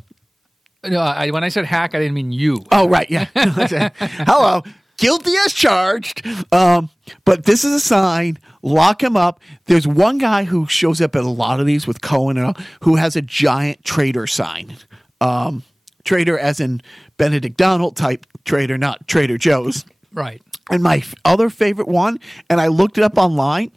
No, I, when I said hack, I didn't mean you. Oh, right. Yeah. Hello. Guilty as charged. Um, but this is a sign. Lock him up. There's one guy who shows up at a lot of these with Cohen and all, who has a giant traitor sign. Um, traitor as in Benedict Donald type traitor, not Trader Joe's. Right. And my f- other favorite one, and I looked it up online,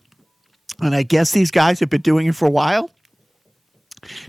and I guess these guys have been doing it for a while.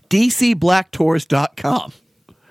DCBlackTours.com.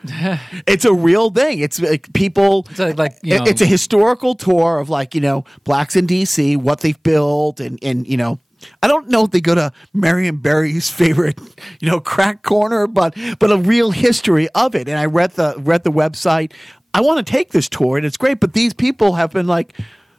it's a real thing. It's like people. It's like- like, you know- it's a historical tour of like you know blacks in DC, what they've built, and and you know. I don't know if they go to Marion Barry's favorite, you know, crack corner, but but a real history of it. And I read the read the website. I want to take this tour, and it's great. But these people have been like,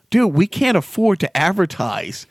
dude, we can't afford to advertise.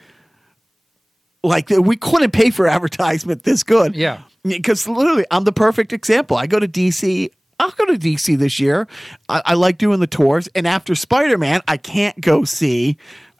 Like we couldn't pay for advertisement this good. Yeah. Because literally, I'm the perfect example. I go to DC. I'll go to DC this year. I, I like doing the tours. And after Spider Man, I can't go see.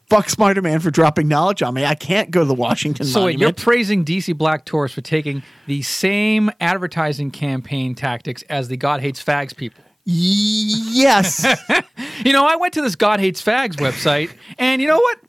Fuck Spider Man for dropping knowledge on me. I can't go to the Washington So wait, you're praising DC Black Tours for taking the same advertising campaign tactics as the God Hates Fags people. yes. You know, I went to this God Hates Fags website, and you know what?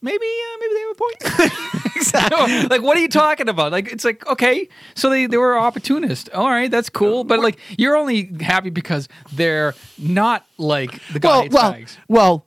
Maybe, uh, maybe they have a point. exactly. like, what are you talking about? Like, it's like, okay, so they, they were opportunist. All right, that's cool. But like, you're only happy because they're not like the God Well, Hates well, Fags. well.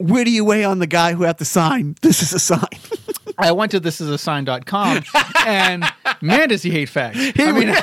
Where do you weigh on the guy who had the sign? This is a sign. I went to this is a sign.com and man, does he hate fags. I mean,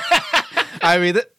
I mean, that,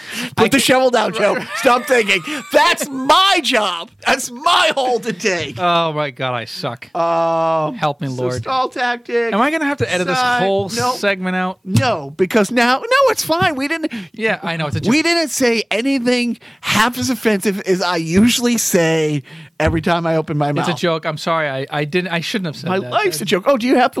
Put the shovel down, Joe. Stop thinking. That's my job. That's my hole to take. oh my God, I suck. Uh, Help me, so Lord. stall tactic. Am I going to have to edit this whole no. segment out? No, because now, no, it's fine. We didn't. Yeah, I know. It's a joke. We didn't say anything half as offensive as I usually say every time I open my mouth. It's a joke. I'm sorry. I, I didn't. I shouldn't have said My that. My life's a joke. Oh, do you have the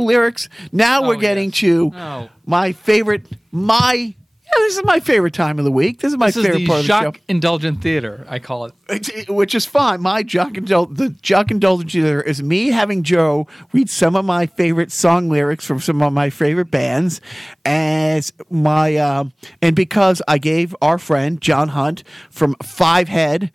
lyrics? Now Oh, we're getting yes. to Oh. my favorite. My yeah, this is my favorite time of the week. This is my This favorite the part of the show. indulgent theater. I call it. It's- it- which is fine. My jock indul- the jock indulgent theater is me having Joe read some of my favorite song lyrics from some of my favorite bands, as my um, and because I gave our friend John Hunt from Fivehead.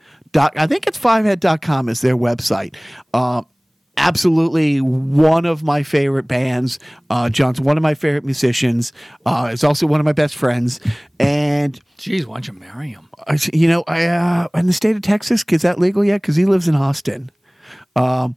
Dot, I think it's fivehead.com is their website. Um, absolutely one of my favorite bands. Uh, John's one of my favorite musicians. Uh, is also one of my best friends, and Jeez, why don't you marry him? I you know, I uh, in the state of Texas, is that legal yet? Because he lives in Austin. Um,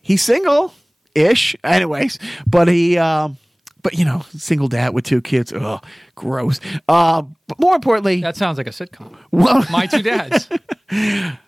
he's single ish, anyways, but he, um, but you know, single dad with two kids. Ugh, gross. Uh, but more importantly, That sounds like a sitcom. well, My two dads.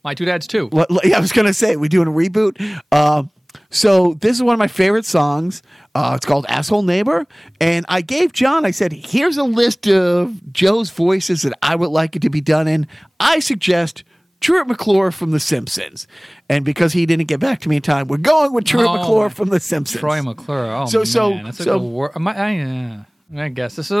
My two dads too. Yeah, I was gonna say we're doing a reboot. Uh, so this is one of my favorite songs. Uh, it's called "Asshole Neighbor," and I gave John. I said, "Here's a list of Joe's voices that I would like it to be done in." I suggest Truett McClure from The Simpsons, and because he didn't get back to me in time, we're going with Truett Oh, McClure from The Simpsons. Troy McClure. Oh So- man, so- that's so- like a wor- my, I, I guess. So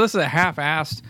this is a half-assed.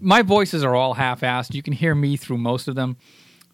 My voices are all half-assed. You can hear me through most of them.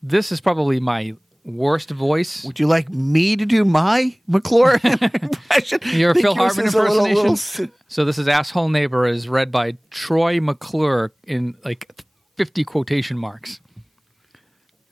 This is probably my worst voice. Would you like me to do my McClure impression? Your Think Phil yours Hartman is a little- little So this is asshole neighbor is read by Troy McClure in like fifty quotation marks.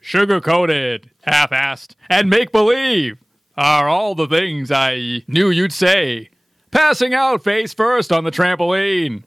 Sugar coated, half assed, and make believe are all the things I knew you'd say. Passing out face first on the trampoline.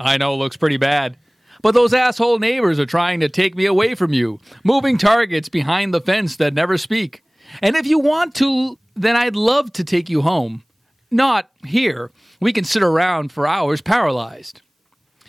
I know looks pretty bad, But those asshole neighbors are trying to take me away from you, moving targets behind the fence that never speak. And if you want to, then I'd love to take you home. Not here. We can sit around for hours paralyzed.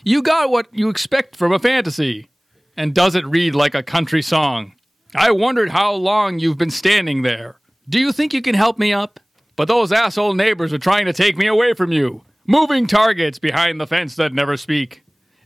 You got what you expect from a fantasy. And does it read like a country song? I wondered how long you've been standing there. Do you think you can help me up? But those asshole neighbors are trying to take me away from you, moving targets behind the fence that never speak.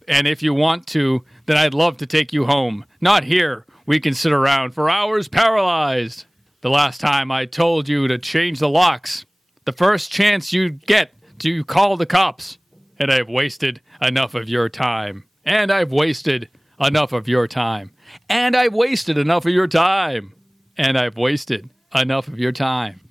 And if you want to, then I'd love to take you home. Not here. We can sit around for hours paralyzed. The last time I told you to change the locks, the first chance you get to call the cops. And I've wasted enough of your time. And I've wasted enough of your time. And I've wasted enough of your time. And I've wasted enough of your time.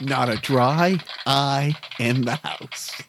Not a dry eye in the house.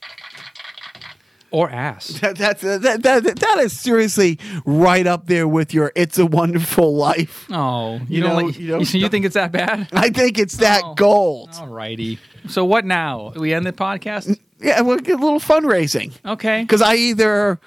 Or ass. That, that's that, that, that is seriously right up there with your "It's a Wonderful Life." Oh, you, You don't know- like, you you, know- so you think it's that bad? I think it's that Oh. gold. Alrighty. So what now? We end the podcast? Yeah, we'll get a little fundraising Okay. because I either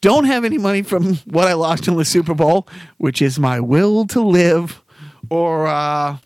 don't have any money from what I lost in the Super Bowl, which is my will to live, or uh,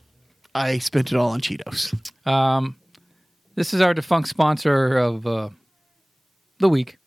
I spent it all on Cheetos. Um, this is our defunct sponsor of uh, the week.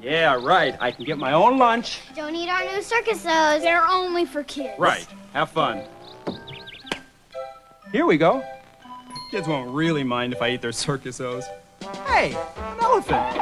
Yeah, right. I can get my own lunch. Don't eat our new circus O's. They're only for kids. Right. Have fun. Here we go. Kids won't really mind if I eat their circus O's. Hey, an elephant.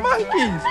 Monkeys.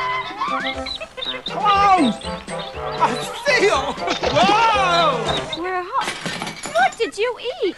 Clowns. A seal. Whoa! We're hot. What did you eat?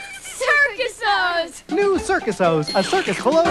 Circus O's. New Circus O's, a circus full of.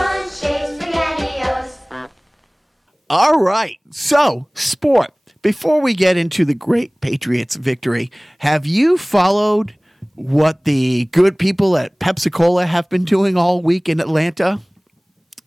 All right. So, sport. Before we get into the great Patriots victory, have you followed what the good people at Pepsi Cola have been doing all week in Atlanta?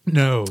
No.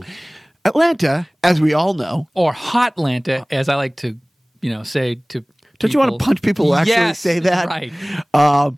Atlanta, as we all know, Or Hotlanta, as I like to, you know, say to. Don't you want to punch people who actually Yes, say that? Right. Uh,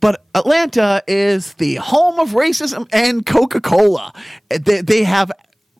but Atlanta is the home of racism and Coca Cola. They, they have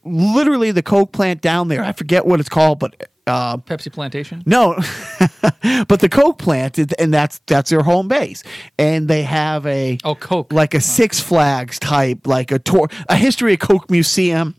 literally the Coke plant down there. I forget what it's called, but uh, Pepsi Plantation. no, but the Coke plant, and that's that's their home base. And they have a Oh, Coke. like a Six Flags type, like a tour, a history of Coke museum,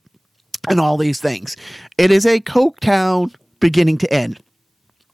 and all these things. It is a Coke town beginning to end.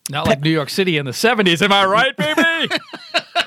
Not like New York City in the 70s. Am I right, baby?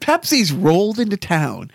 Pepsi's rolled into town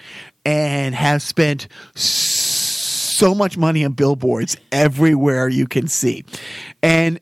and has spent so much money on billboards everywhere you can see. And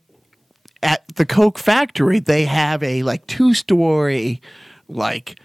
at the Coke factory, they have a like two story, like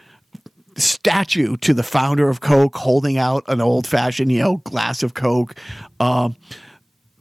statue to the founder of Coke holding out an old fashioned, you know, glass of Coke. Um,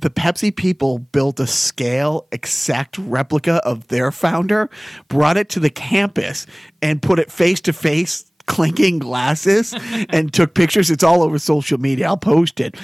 the Pepsi people built a scale exact replica of their founder, brought it to the campus, and put it face to face, clinking glasses, and took pictures. It's all over social media. I'll post it.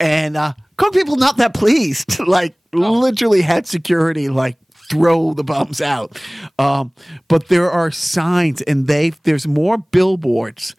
And uh, Coke people not that pleased. like literally had security like throw the bums out. Um, but there are signs, and they there's more billboards.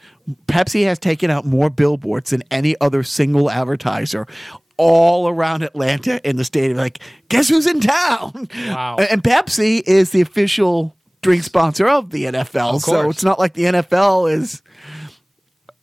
Pepsi has taken out more billboards than any other single advertiser. All around Atlanta in the stadium, like, guess who's in town? Wow. And Pepsi is the official drink sponsor of the NFL. Of so it's not like the NFL is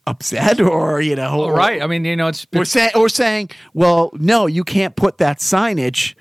upset or, you know, right? I mean, you know, it's. we're saying we're saying, well, no, you can't put that signage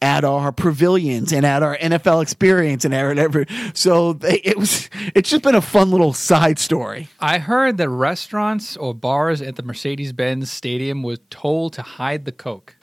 at our pavilions and at our NFL experience and at every. So they, it was. It's just been a fun little side story. I heard that restaurants or bars at the Mercedes Benz Stadium was told to hide the Coke.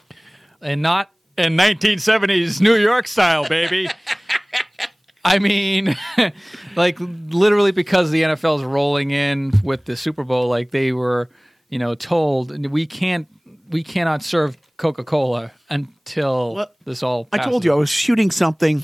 And not in 1970s New York style, baby. I mean, like literally because the NFL is rolling in with the Super Bowl, like they were, you know, told we can't, we cannot serve Coca Cola until Well, this all. I told you I was shooting something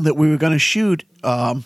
that we were going to shoot um,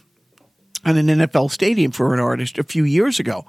in an NFL stadium for an artist a few years ago,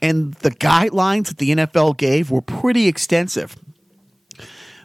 and the guidelines that the NFL gave were pretty extensive.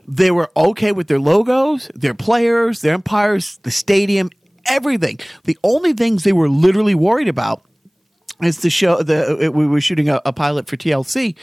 They were okay with their logos, their players, their umpires, the stadium, everything. The only things they were literally worried about is the show. The we were shooting a, a pilot for TLC.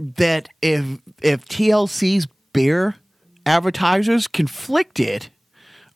That if if TLC's beer advertisers conflicted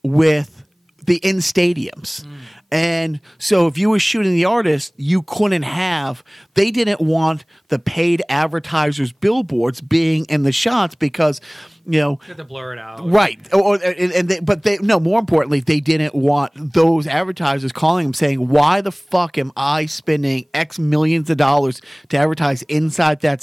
with the in stadiums. Mm. And so if you were shooting the artist, you couldn't have they didn't want the paid advertisers billboards being in the shots because you know You to blur it out. Right. Or, or- and, and they, but they no. More importantly, they didn't want those advertisers calling them saying, "Why the fuck am I spending X millions of dollars to advertise inside that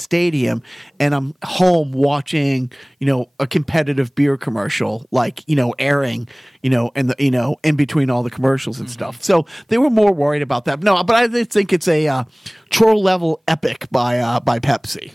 stadium, and I'm home watching, you know, a competitive beer commercial, like you know, airing, you know, and the you know, in between all the commercials and stuff." So they were more worried about that. No, but I think it's a uh, troll level epic by uh, by Pepsi.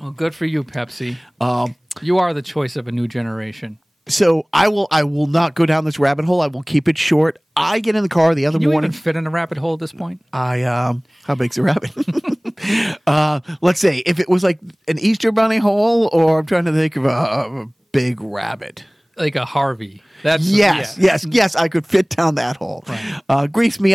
Well, good for you, Pepsi. Um, you are the choice of a new generation. so I will I will not go down this rabbit hole. I will keep it short. I get in the car the other Can you morning. even fit in a rabbit hole at this point? I um how big's a rabbit? uh let's say if it was like an Easter bunny hole or I'm trying to think of a, a big rabbit. Like a Harvey. That's Yes, yeah. yes, yes, I could fit down that hole. Right. Uh grease me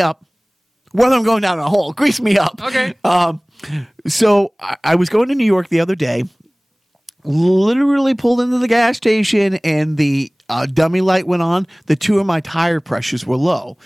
up. Whether I'm going down a hole, grease me up. Okay. Um so I, I was going to New York the other day, literally pulled into the gas station and the uh, dummy light went on. The two of my tire pressures were low.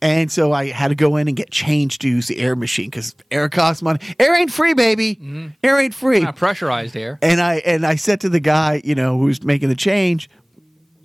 And so I had to go in and get changed to use the air machine because air costs money. Air ain't free, baby. Air ain't free. Not pressurized air. And I and I said to the guy, you know, who's making the change,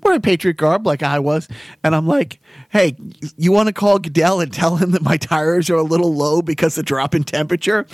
wearing Patriot garb like I was, and I'm like, "Hey, you want to call Goodell and tell him that my tires are a little low because the drop in temperature?"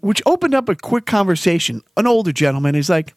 Which opened up a quick conversation. An older gentleman is like,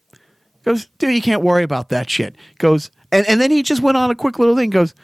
goes, "Dude, you can't worry about that shit." Goes, and and then he just went on a quick little thing. Goes,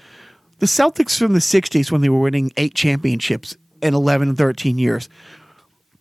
the Celtics from the '60s when they were winning eight championships in 11 and 13 years.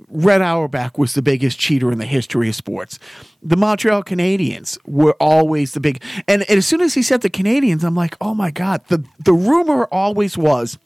Red Auerbach was the biggest cheater in the history of sports. The Montreal Canadiens were always the big, and, and as soon as he said the Canadians, I'm like, oh my god. The the rumor always was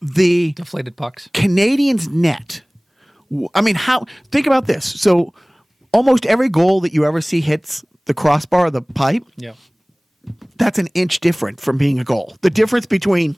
the Deflated pucks. Canadians net. I mean, how? Think about this. So, almost every goal that you ever see hits the crossbar of the pipe Yeah. that's an inch different from being a goal. The difference between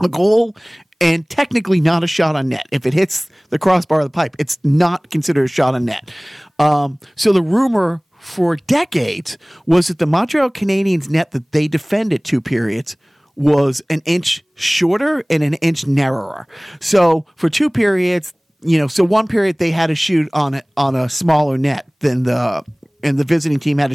a goal and technically not a shot on net. If it hits the crossbar of the pipe, it's not considered a shot on net. Um, so the rumor for decades was that the Montreal Canadiens net that they defended two periods was an inch shorter and an inch narrower. So for two periods, you know, so one period they had to shoot on a, on a smaller net than the and the visiting team had to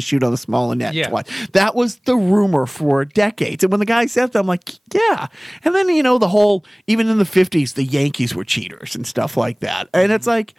shoot on the smaller net Yeah. twice. That was the rumor for decades. And when the guy said that, I'm like, yeah. And then, you know, the whole, even in the 50s, the Yankees were cheaters and stuff like that. And it's mm-hmm. like,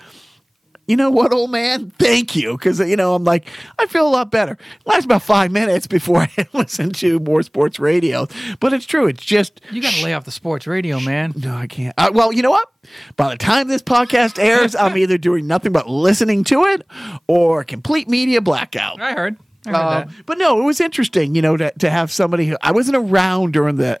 you know what, old man? Thank you. Because, you know, I'm like, I feel a lot better. It lasts about five minutes before I listen to more sports radio. But it's true. It's just, You got to lay off the sports radio, man. no, I can't. Uh, well, you know what? By the time this podcast airs, I'm either doing nothing but listening to it or complete media blackout. I heard. I heard Uh, that. but no, it was interesting, you know, to, to have somebody who I wasn't around during the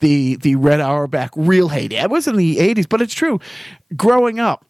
the the Red Auerbach real heyday. I was in the '80s, but it's true. Growing up,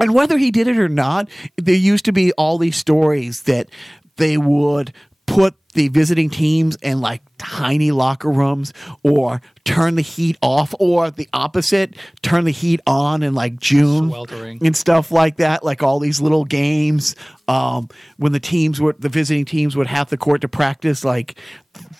and whether he did it or not, there used to be all these stories that they would put the visiting teams in like tiny locker rooms or turn the heat off or the opposite turn the heat on in like june Sweltering. and stuff like that like all these little games um, when the teams were the visiting teams would have the court to practice like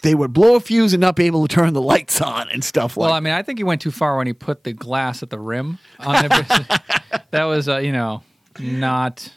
they would blow a fuse and not be able to turn the lights on and stuff like Well, I mean, I think he went too far when he put the glass at the rim on the. that was, uh, you know, not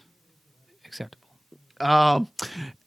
acceptable.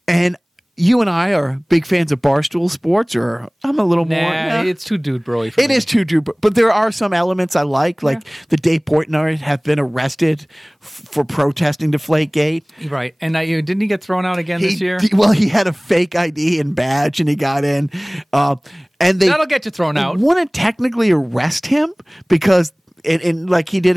and you and I are big fans of barstool sports, or I'm a little Nah, more. nah. it's too dude broy. It me. is too Drew, but, but there are some elements I like, like the Dave Portnoy have been arrested f- for protesting Deflategate. right. And you didn't he get thrown out again this year? well, he had a fake ID and badge, and he got in. Uh, and they That'll get you thrown out. wouldn't technically arrest him because, and, and like he did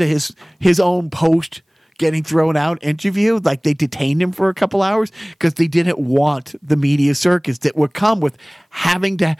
his his own post getting thrown out interview, like they detained him for a couple hours because they didn't want the media circus that would come with having to.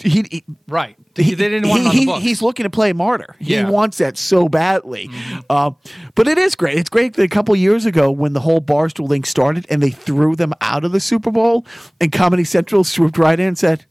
He, he Right. They didn't want he- books. He's looking to play martyr. He Yeah. Mm-hmm. wants that so badly. Uh, but it is great. It's great that a couple years ago when the whole Barstool thing started and they threw them out of the Super Bowl and Comedy Central swooped right in and said,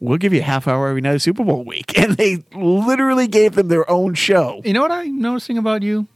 We'll give you a half hour every night of Super Bowl week. And they literally gave them their own show. You know what I'm noticing about you?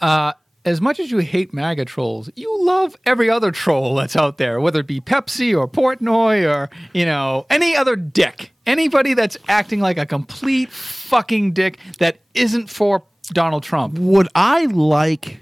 Uh, as much as you hate MAGA trolls, you love every other troll that's out there, whether it be Pepsi or Portnoy or, you know, any other dick. Anybody that's acting like a complete fucking dick that isn't for Donald Trump. Would I like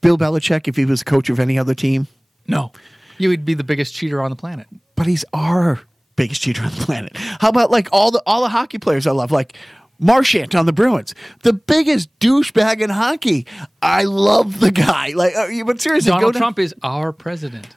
Bill Belichick if he was coach of any other team? No. You would be the biggest cheater on the planet. But he's our biggest cheater on the planet. How about like all the all the hockey players I love, like Marchand on the Bruins, the biggest douchebag in hockey. I love the guy. Like, uh, but seriously, go Donald down- Trump is our president.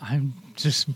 I'm just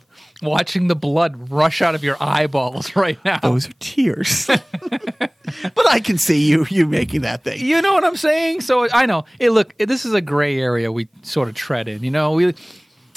watching the blood rush out of your eyeballs right now. Those are tears. but I can see you you making that thing. You know what I'm saying? So I know. Hey, look, this is a gray area we sort of tread in. You know, we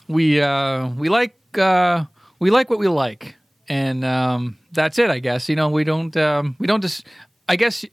we uh, we like uh, we like what we like, and um, that's it. I guess. You know, we don't um, we don't just. I guess.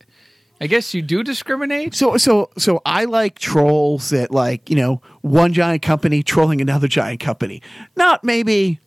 I guess you do discriminate. So so so I like trolls that like, you know, one giant company trolling another giant company. Not maybe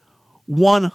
one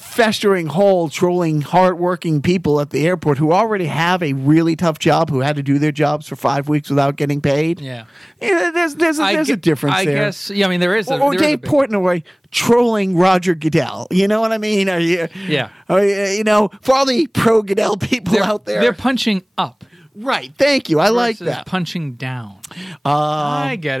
festering hole trolling hardworking people at the airport who already have a really tough job who had to do their jobs for five weeks without getting paid. Yeah. Yeah, there's there's a, I there's a difference I there. guess. Yeah. I mean, there is. A, or, or there is a Dave big- Portnoy trolling Roger Goodell. You know what I mean? Are you, Yeah. Are you, you know, for all the pro Goodell people They're, out there. they're punching up. right. Thank you. I like that. punching down. Um, I get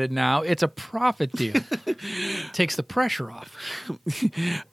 it now. It's a profit deal. Takes the pressure off.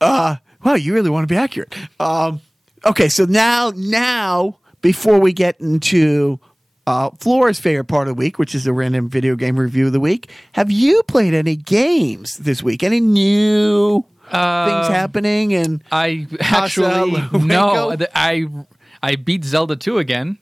Wow, you really want to be accurate. Um, okay, so now, now, before we get into uh, Flora's favorite part of the week, which is the random video game review of the week, have you played any games this week? Any new things happening? And I actually no. I I beat Zelda two again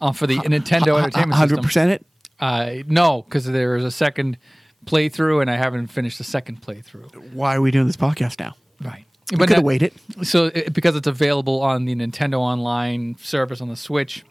uh, for the Nintendo Entertainment hundred System. percent it. Uh, no, because there was a second playthrough, and I haven't finished the second playthrough. Why are we doing this podcast now? Right. We could have waited. So it, because it's available on the Nintendo Online service on the Switch,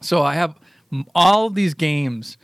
so I have all of these games,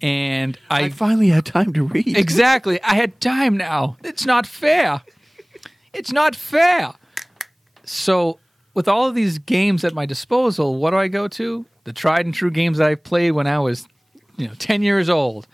and I I finally had time to read. Exactly. I had time now. It's not fair. It's not fair. So, with all of these games at my disposal, what do I go to? The tried and true games that I played when I was, you know, 10 years old.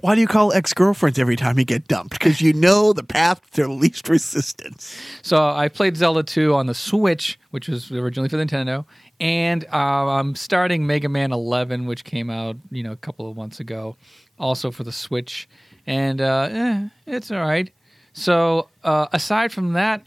Why do you call ex girlfriends every time you get dumped? Because you know the path to least resistance. So, I played Zelda 2 on the Switch, which was originally for the Nintendo, and uh, I'm starting Mega Man 11, which came out, you know, a couple of months ago, also for the Switch. And uh, eh, it's all right. So, uh, aside from that,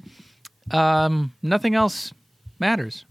um, nothing else matters.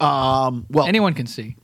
Um, well, Anyone can see.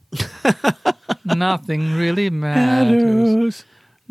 nothing really matters.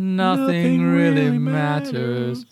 Nothing, Nothing really really matters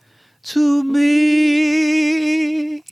to me.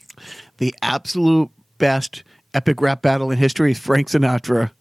the absolute best epic rap battle in history is Frank Sinatra.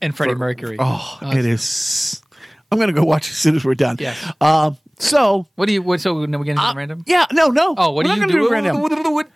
And Freddie Mercury. Oh, it is. I'm gonna go watch as soon as we're done. Yes. Um. So. What do you? What? So now we get into uh, random. Yeah. No. No. Oh, what We're do you gonna do? random. What-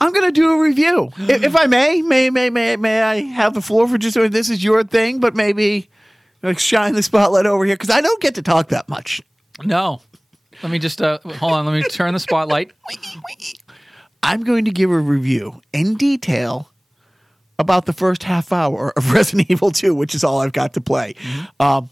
I'm gonna do a review, if, if I may. May may may may I have the floor for just doing this is your thing, but maybe like shine the spotlight over here because I don't get to talk that much. No. Let me just uh, hold on. Let me turn the spotlight. I'm going to give a review in detail about the first half hour of Resident Evil 2, which is all I've got to play. Um,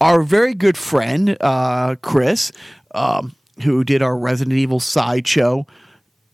our very good friend, uh, Chris, um, who did our Resident Evil sideshow,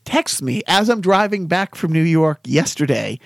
texts me as I'm driving back from New York yesterday.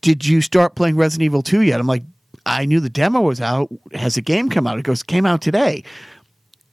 Did you start playing Resident Evil 2 yet? I'm like, I knew the demo was out. Has the game come out? It goes, came out today.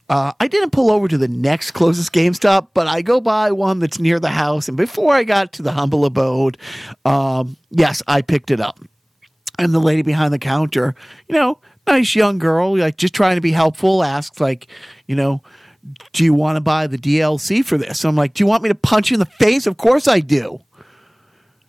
Uh, I didn't pull over to the next closest GameStop, but I go by one that's near the house. And before I got to the humble abode, um, yes, I picked it up. And the lady behind the counter, you know, nice young girl, like just trying to be helpful, asks, like, you know, do you want to buy the DLC for this? I'm like, do you want me to punch you in the face? Of course I do.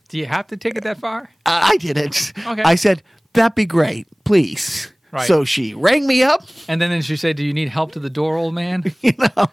Do you have to take it that far? I I didn't. Okay. I said, that'd be great, please. Right. So she rang me up. And then she said, "Do you need help to the door, old man? You know,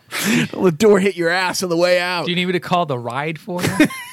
the door hit your ass on the way out. Do you need me to call the ride for you?"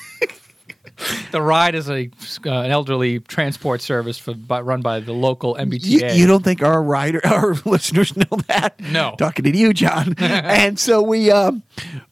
The ride is a uh, an elderly transport service for by, run by the local You, MBTA. you don't think our rider our listeners know that? No. Talking to you, John. and so we, um,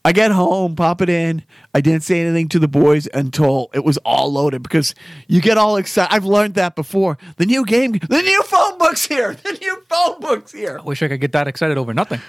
I get home, pop it in. I didn't say anything to the boys until it was all loaded because you get all excited. I've learned that before. The new game, the new phone book's here. The new phone book's here. I wish I could get that excited over nothing.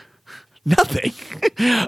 Nothing.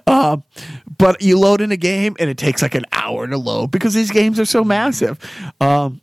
um, but you load in a game and it takes like an hour to load because these games are so massive. Um,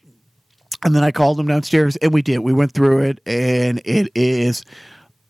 and then I called them downstairs and we did. We went through it and it is,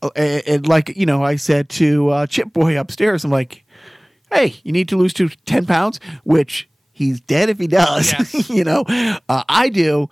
uh, and, and like, you know, I said to uh, Chip Boy upstairs, I'm like, hey, you need to lose to 10 pounds, which he's dead if he does. Yes. you know, uh, I do.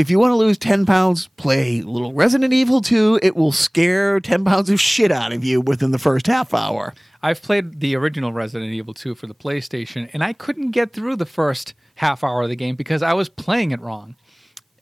If you want to lose 10 pounds, play little Resident Evil 2. It will scare 10 pounds of shit out of you within the first half hour. I've played the original Resident Evil 2 for the PlayStation, and I couldn't get through the first half hour of the game because I was playing it wrong.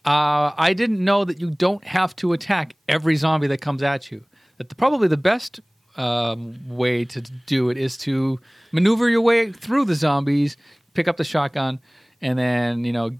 Uh, I didn't know that you don't have to attack every zombie that comes at you. That the, probably the best um, way to do it is to maneuver your way through the zombies, pick up the shotgun, and then you know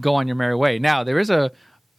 go on your merry way. Now there is a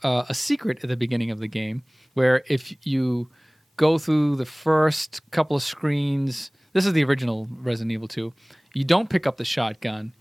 uh, a secret at the beginning of the game where if you go through the first couple of screens, this is the original Resident Evil 2. You don't pick up the shotgun,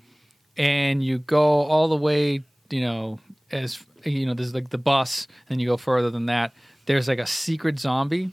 and you go all the way, you know, as you know, there's like the bus, and you go further than that. There's like a secret zombie,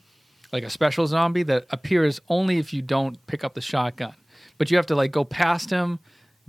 like a special zombie that appears only if you don't pick up the shotgun. But you have to like go past him,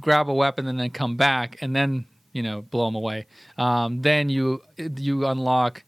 grab a weapon, and then come back, and then you know blow them away. Um, then you you unlock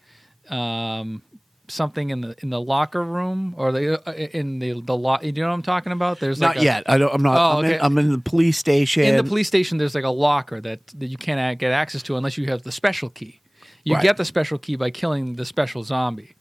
um, something in the in the locker room or the uh, in the the lot. You know what I'm talking about? There's Not like a, yet. I don't. I'm not. Oh, I'm, in, okay. I'm in the police station. in the police station there's like a locker that, that you can't get access to unless you have the special key you Right. get the special key by killing the special zombie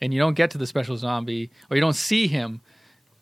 and you don't get to the special zombie or you don't see him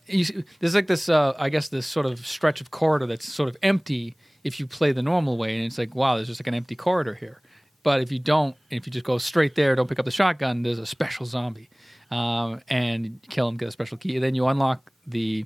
you, see- there's like this uh, i guess this sort of stretch of corridor that's sort of empty if you play the normal way and it's like wow there's just like an empty corridor here but if you don't if you just go straight there don't pick up the shotgun there's a special zombie um, and kill him get a special key and then you unlock the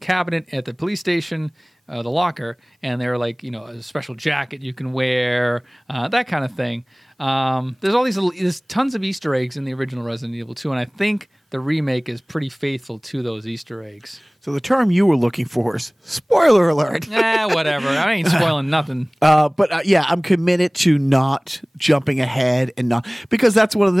cabinet at the police station, uh, the locker, and they're like, you know, a special jacket you can wear, uh, that kind of thing. Um, there's all these little, there's tons of Easter eggs in the original Resident Evil 2, and I think the remake is pretty faithful to those Easter eggs. So the term you were looking for is spoiler alert. eh, whatever. I ain't spoiling nothing. Uh, but uh, yeah, I'm committed to not jumping ahead and not because that's one of the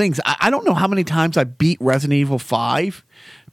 things. I, I don't know how many times I beat Resident Evil Five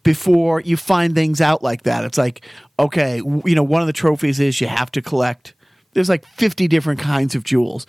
before you find things out like that. It's like okay, w- you know, one of the trophies is you have to collect. There's like 50 different kinds of jewels,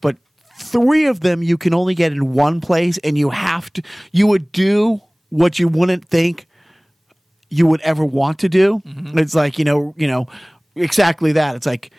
but three of them you can only get in one place, and you have to. You would do what you wouldn't think you would ever want to do. Mm-hmm. It's like you know, you know, exactly that. It's like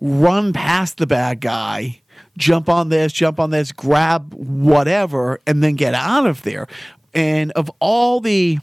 run past the bad guy, jump on this, jump on this, grab whatever, and then get out of there. And of all the,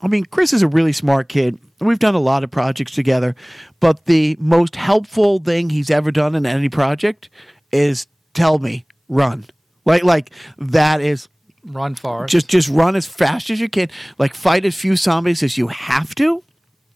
I mean, Chris is a really smart kid. We've done a lot of projects together, but the most helpful thing he's ever done in any project is tell me run. Like like that is Run far. just just run as fast as you can. Like fight as few zombies as you have to.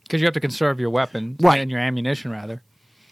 because you have to conserve your weapon Right. and your ammunition, rather.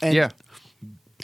And yeah.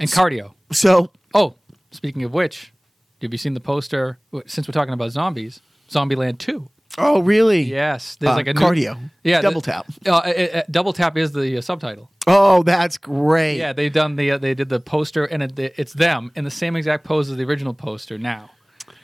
And cardio. So Oh, speaking of which, have you seen the poster? Since we're talking about zombies, Zombieland 2. oh really? Yes, there's Uh, like a new- cardio. yeah, Double tap. Uh, uh, uh, double tap is the uh, subtitle. Oh, that's great. Yeah, they've done the uh, they did the poster and it, it's them in the same exact pose as the original poster now,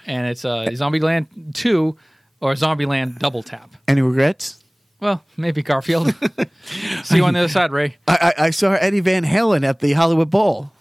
and it's uh, Zombieland two or Zombieland double tap. Any regrets? Well, maybe Garfield. See you on the other side, Ray. I, I, I saw Eddie Van Halen at the Hollywood Bowl.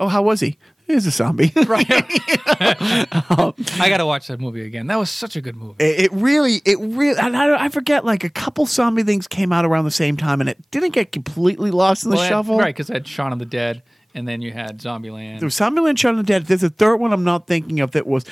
Oh, how was he? He was a zombie. Right. I got to watch that movie again. That was such a good movie. It, it really, it really, and I, I forget, like a couple zombie things came out around the same time, and it didn't get completely lost in the Well, shuffle. right? Because I had Shaun of the Dead, and then you had Zombieland. There was Zombieland, Shaun of the Dead. There's a third one I'm not thinking of that was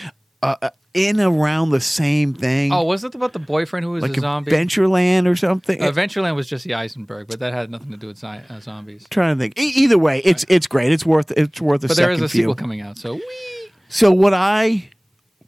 uh, uh, in around the same thing. oh, was it about the boyfriend who was like a zombie? Adventureland or something. Uh, Adventureland was Jesse Eisenberg, but that had nothing to do with zi- uh, zombies. trying to think. E- either way, it's it's great. It's worth it's worth a But there second is a view. sequel coming out, so whee! So what I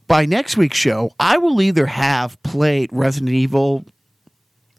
by next week's show, I will either have played Resident Evil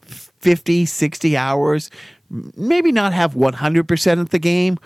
50, 60 hours, maybe not have 100% of the game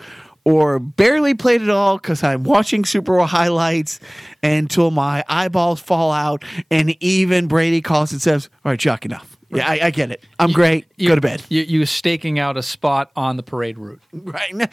or barely played at all because I'm watching Super Bowl highlights until my eyeballs fall out, and even Brady calls and says, "All right, Chuck, enough." Yeah, I, I get it. I'm great. You- Go to bed. You, you staking out a spot on the parade route. Right.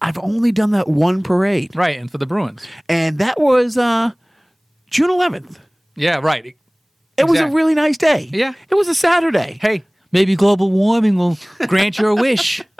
I've only done that one parade, Right, and for the Bruins. and that was uh, June 11th. Yeah, right. It was a really nice day. Yeah. It was a Saturday. Hey, maybe global warming will grant your wish.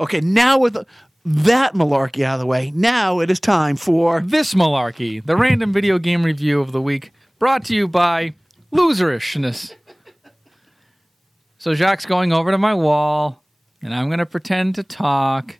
Okay, now with that malarkey out of the way, now it is time for This malarkey, the random video game review of the week, brought to you by Loserishness. So Jacques going over to my wall, and I'm gonna pretend to talk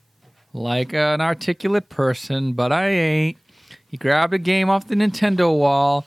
like an articulate person, but I ain't. He grabbed a game off the Nintendo wall,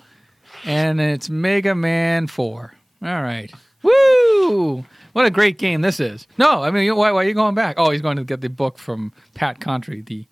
and it's Mega Man 4. All right. Woo! What a great game this is. No, I mean, why, why are you going back? Oh, he's going to get the book from Pat Contri, the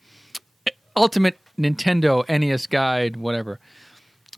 ultimate Nintendo NES guide, whatever.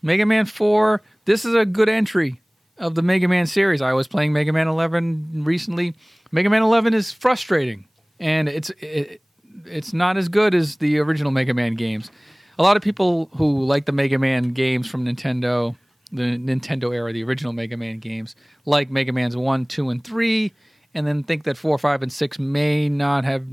Mega Man 4, this is a good entry of the Mega Man series. I was playing Mega Man 11 recently. Mega Man 11 is frustrating and it's it, it's not as good as the original Mega Man games. A lot of people who like the Mega Man games from Nintendo, the Nintendo era, the original Mega Man games, like Mega Man's 1, 2 and 3 and then think that 4, 5 and 6 may not have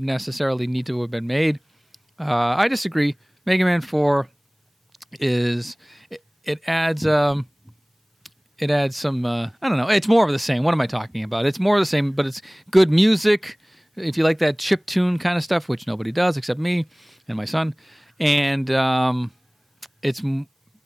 necessarily need to have been made. Uh, I disagree. Mega Man Four is it, it adds um it adds some uh, I don't know. It's more of the same. What am I talking about? It's more of the same, but it's good music. If you like that chip tune kind of stuff, which nobody does except me and my son, and um, it's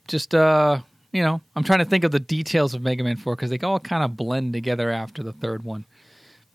just uh you know I'm trying to think of the details of Mega Man Four because they all kind of blend together after the third one,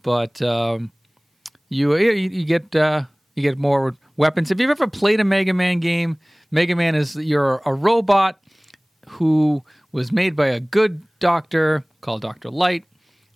but. um you you, you get uh, you get more weapons. If you've ever played a Mega Man game, Mega Man is you're a robot who was made by a good doctor called Doctor Light,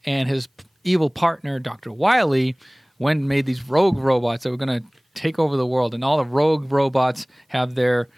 and his evil partner Doctor Wily and made these rogue robots that were going to take over the world, and all the rogue robots have their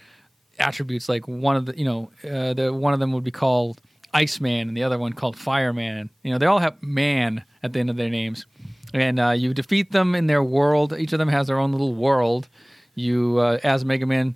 attributes. Like one of the you know uh, the one of them would be called Iceman, and the other one called Fireman. You know they all have man at the end of their names and uh, you defeat them in their world. Each of them has their own little world. You, uh, as Mega Man,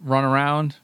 run around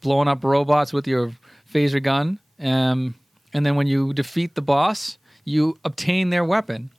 blowing up robots with your phaser gun, um, and then when you defeat the boss, you obtain their weapon,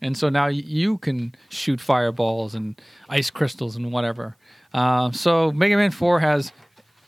and so now you can shoot fireballs and ice crystals and whatever. Uh, so Mega Man Four has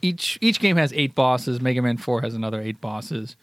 each each game has eight bosses. Mega Man Four has another eight bosses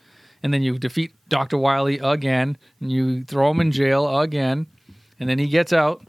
and then you defeat Dr. Wily again, and you throw him in jail again, and then he gets out.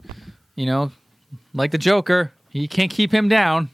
You know, like the Joker, he can't keep him down.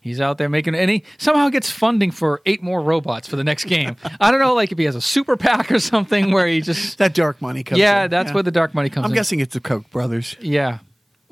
He's out there making, and he somehow gets funding for eight more robots for the next game. I don't know, like if he has a super PAC or something where he just, that dark money comes. yeah, in. that's where the dark money comes I'm in. guessing it's the Koch brothers. Yeah.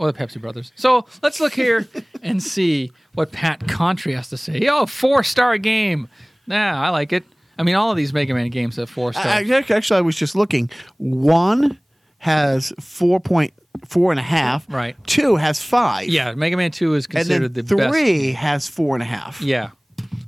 Or the Pepsi brothers. So let's look here and see what Pat Contri has to say. Oh, four star game. Nah, I like it. I mean, all of these Mega Man games have four stars. I, I- actually, I was just looking. One has four point four and a half. Right. Two has five. yeah, Mega Man 2 is considered the best. three has four and a half. Yeah.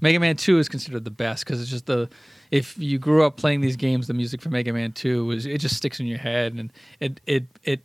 Mega Man 2 is considered the best because it's just the. If you grew up playing these games, the music for Mega Man 2 was it just sticks in your head and it it it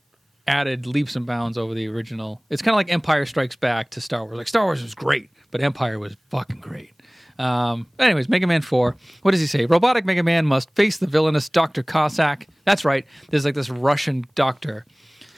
added leaps and bounds over the original. It's kind of like Empire Strikes Back to Star Wars. Like Star Wars was great, but Empire was fucking great. Um, anyways, Mega Man 4. What does he say? Robotic Mega Man must face the villainous Dr. Cossack. That's right. There's like this Russian doctor.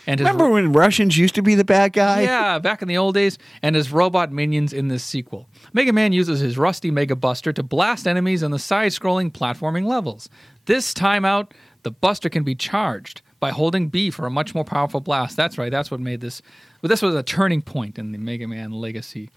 And Remember when Russians used to be the bad guy? yeah, back in the old days, and his robot minions in this sequel. Mega Man uses his rusty Mega Buster to blast enemies in the side scrolling platforming levels. This time out, the Buster can be charged by holding B for a much more powerful blast. That's right, that's what made this. Well, this was a turning point in the Mega Man legacy.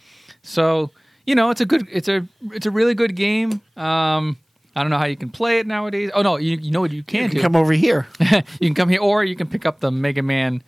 So, you know, it's a good, it's a, it's a really good game. Um, I don't know how you can play it nowadays. Oh no, you, you know what you can You do can come over here. you can come here, or you can pick up the Mega Man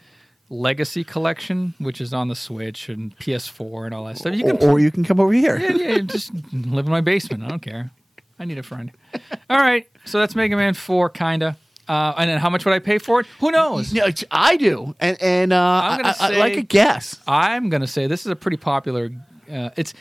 Legacy Collection, which is on the Switch and PS4 and all that stuff. You can, or, or you can come over here. yeah, yeah, just live in my basement. I don't care. I need a friend. All right, so that's Mega Man Four, kinda. Uh, and then how much would I pay for it? Who knows? No, I do, and and uh, I'm gonna I, I- I like a guess. I'm gonna say this is a pretty popular. Uh, it's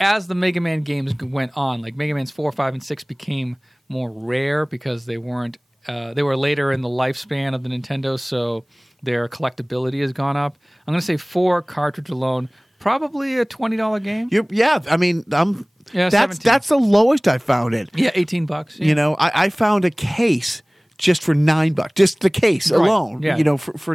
as the Mega Man games went on, like Mega Man's four, five, and six became more rare because they weren't. Uh, they were later in the lifespan of the Nintendo, so their collectability has gone up. I'm going to say four cartridge alone, probably a twenty dollar game. You, yeah, I mean, I'm. Yeah, that's 17. that's the lowest I found it. Yeah, eighteen bucks. yeah. You know, I, I found a case just for nine bucks, just the case Right, alone. yeah. You know, for, for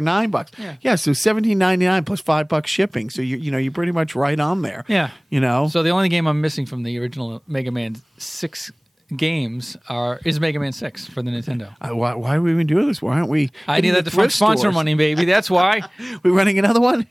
nine bucks. Yeah. yeah so seventeen ninety nine plus five bucks shipping. So you you know you're pretty much right on there. Yeah. You know. So the only game I'm missing from the original Mega Man six games are is Mega Man six for the Nintendo. Uh, why, why are we even doing this? Why aren't we? I need that thrift sponsor stores? money, baby. That's why. we're running another one.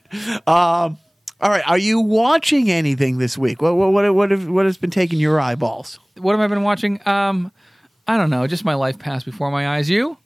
Um, all right. Are you watching anything this week? What what what what, have, what has been taking your eyeballs? what have I been watching? Um, I don't know. Just my life passed before my eyes. You?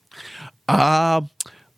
Uh,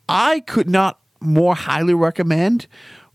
I could not more highly recommend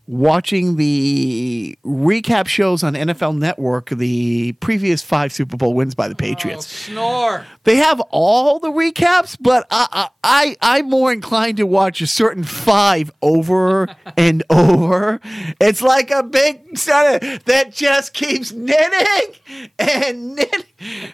watching the recap shows on NFL Network. The previous five Super Bowl wins by the Patriots. snore. They have all the recaps, but I, I, I I'm more inclined to watch a certain five over and over. It's like a big sort that just keeps knitting and knitting.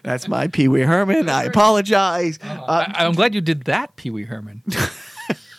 That's my Pee Wee Herman. I apologize. Uh, I, I'm glad you did that, Pee Wee Herman.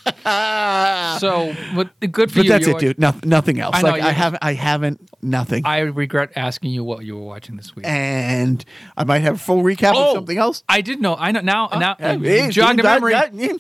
so, but good for but you. that's it, dude. No, nothing else. I know, like I haven't, I haven't, nothing. I regret asking you what you were watching this week. and I might have a full recap of something else. I did know. I know now. now Yeah, you jogged a memory. yeah.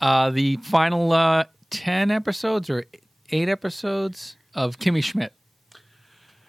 uh, the final uh, 10 episodes or eight episodes of Kimmy Schmidt.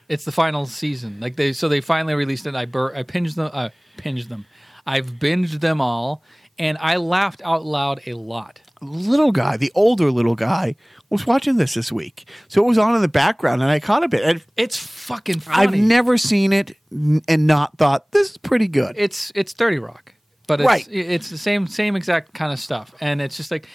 It's the final season. Like they, so they finally released it. I bur- I pinged them. Uh, pinged them. I've binged them all, and I laughed out loud a lot. Little guy, the older little guy, was watching this this week. So it was on in the background, and I caught a bit. And It's fucking funny. I've never seen it n- and not thought this is pretty good. it's it's Thirty Rock, but it's, Right. it's the same same exact kind of stuff, and it's just like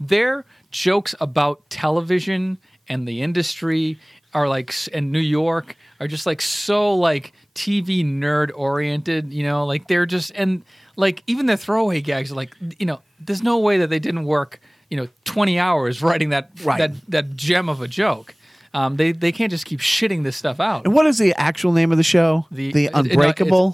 their jokes about television and the industry are like s- and New York are just like so like TV nerd oriented, you know, like they're just and like even the throwaway gags are like you know there's no way that they didn't work you know 20 hours writing that Right. that that gem of a joke. Um, they they can't just keep shitting this stuff out. and what is the actual name of the show? The, it- it- Unbreakable.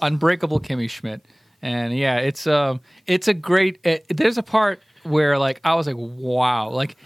Unbreakable Kimmy Schmidt, and yeah, it's um, it's a great. It, there's a part where like I was like, wow, like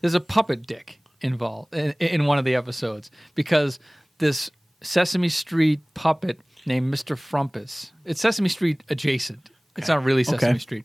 there's a puppet dick involved in, in one of the episodes because this Sesame Street puppet named Mr. Frumpus. It's Sesame Street adjacent. It's not really Sesame Okay. Street.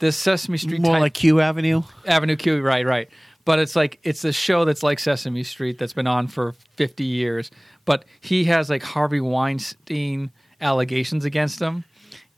This Sesame Street More type- like Q Avenue. Avenue Q, right, right. But it's like it's a show that's like Sesame Street that's been on for 50 years. But he has like Harvey Weinstein allegations against him,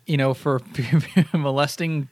you know, for molesting,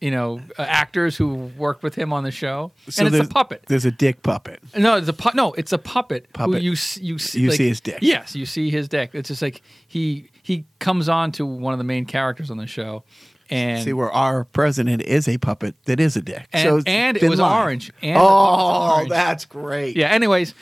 you know, uh, actors who worked with him on the show. and it's a puppet. There's a dick puppet. No, it's a pu- no, it's a puppet. Who Puppet. you you see, You like- see his dick. Yes, you see his dick. It's just like he he comes on to one of the main characters on the show, and See where our president is a puppet that is a dick. And- so it's and it was line. orange. And was oh, orange. that's great. yeah. Anyways,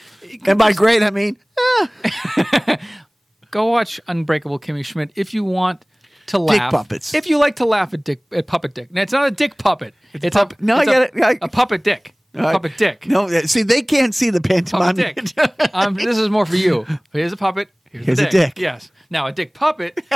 And by great, I mean go watch Unbreakable Kimmy Schmidt if you want to laugh. Dick puppets. If you like to laugh at dick at puppet dick. Now, it's not a dick puppet. It's, pup- a No, I it's get a, it. I- a puppet dick. Uh, puppet dick. no. See, they can't see the pantomime. puppet dick. um, this is more for you. Here's a puppet. Here's, Here's a a, dick. Yes. Now a dick puppet.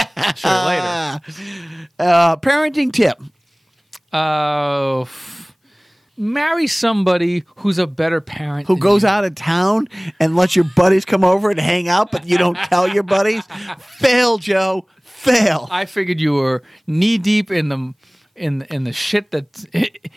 You later. Uh, parenting tip. Uh, f- marry somebody who's a better parent. Who than goes you. out of town and lets your buddies come over and hang out, but you don't tell your buddies? Fail, Joe. Fail. I figured you were knee deep in the in in the shit that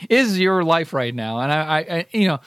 is your life right now, and I, I, I you know.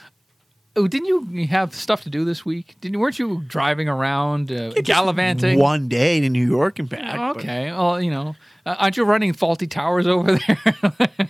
Oh, didn't you have stuff to do this week? Didn't weren't you driving around, uh, gallivanting? One day to New York and back. Oh, but- okay. Well, you know, uh, aren't you running Fawlty Towers over there?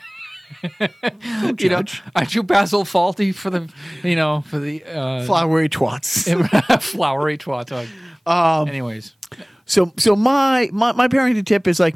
you know, aren't you Basil Fawlty for the, you know, for the uh, Flowery twats. flowery twat? Um, Anyways, So so my, my my parenting tip is like,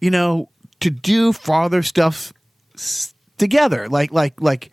you know, to do father stuff s- together. Like like like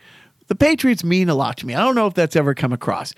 the Patriots mean a lot to me. I don't know if that's ever come across.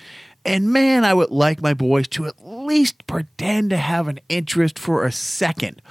And man, I would like my boys to at least pretend to have an interest for a second.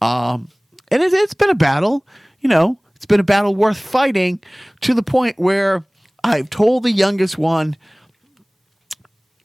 Um, and it, it's been a battle, you know, it's been a battle worth fighting to the point where I've told the youngest one,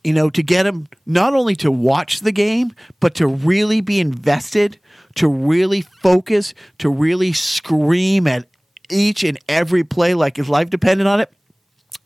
you know, to get him not only to watch the game, but to really be invested, to really focus, to really scream at each and every play like his life depended on it.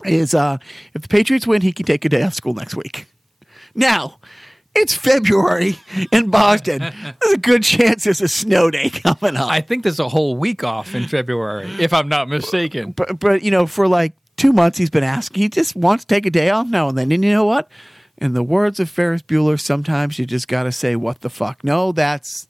Is uh, if the Patriots win, he can take a day off school next week. Now, it's February in Boston. There's a good chance there's a snow day coming up. I think there's a whole week off in February, if I'm not mistaken. but but you know, for like two months, he's been asking. He just wants to take a day off now and then. And you know what? In the words of Ferris Bueller, sometimes you just got to say, "What the fuck?" No, that's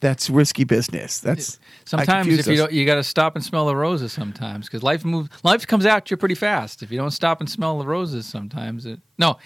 that's risky business. That's Sometimes if you us. don't, you got to stop and smell the roses. Sometimes because life moves, life comes at you pretty fast. If you don't stop and smell the roses, sometimes it no,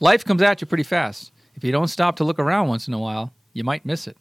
life comes at you pretty fast. If you don't stop to look around once in a while, you might miss it.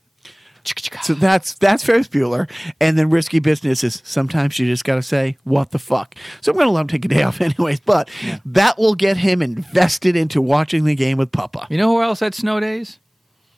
So that's that's Ferris Bueller, and then risky business is sometimes you just got to say what the fuck. So I'm going to let him take a day off anyways, but that will get him invested into watching the game with Papa. You know who else had snow days?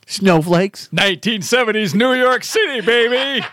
Snowflakes. 1970s New York City, baby.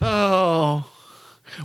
Oh,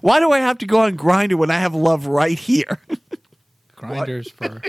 why do I have to go on Grindr when I have love right here? Grinders for.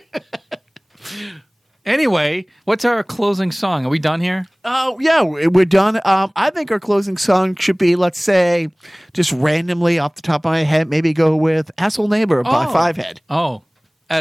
Anyway, what's our closing song? Are we done here? Oh yeah, we- we're done. Um, I think our closing song should be, let's say, just randomly off the top of my head, maybe go with "Asshole Neighbor" by Oh. Five Head. Oh,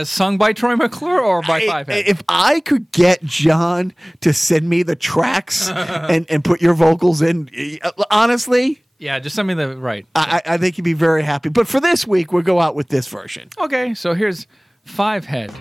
as sung by Troy McClure or by I- Five Head? If I could get John to send me the tracks and, and put your vocals in, uh, honestly, yeah, just send me the right. I, I I think you'd be very happy. But for this week, we'll go out with this version. Okay, so here's Five Head,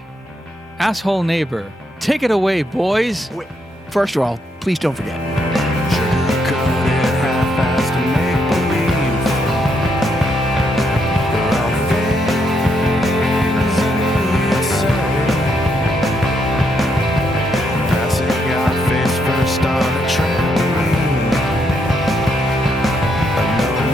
asshole neighbor. Take it away, boys. Wait, First of all, please don't forget.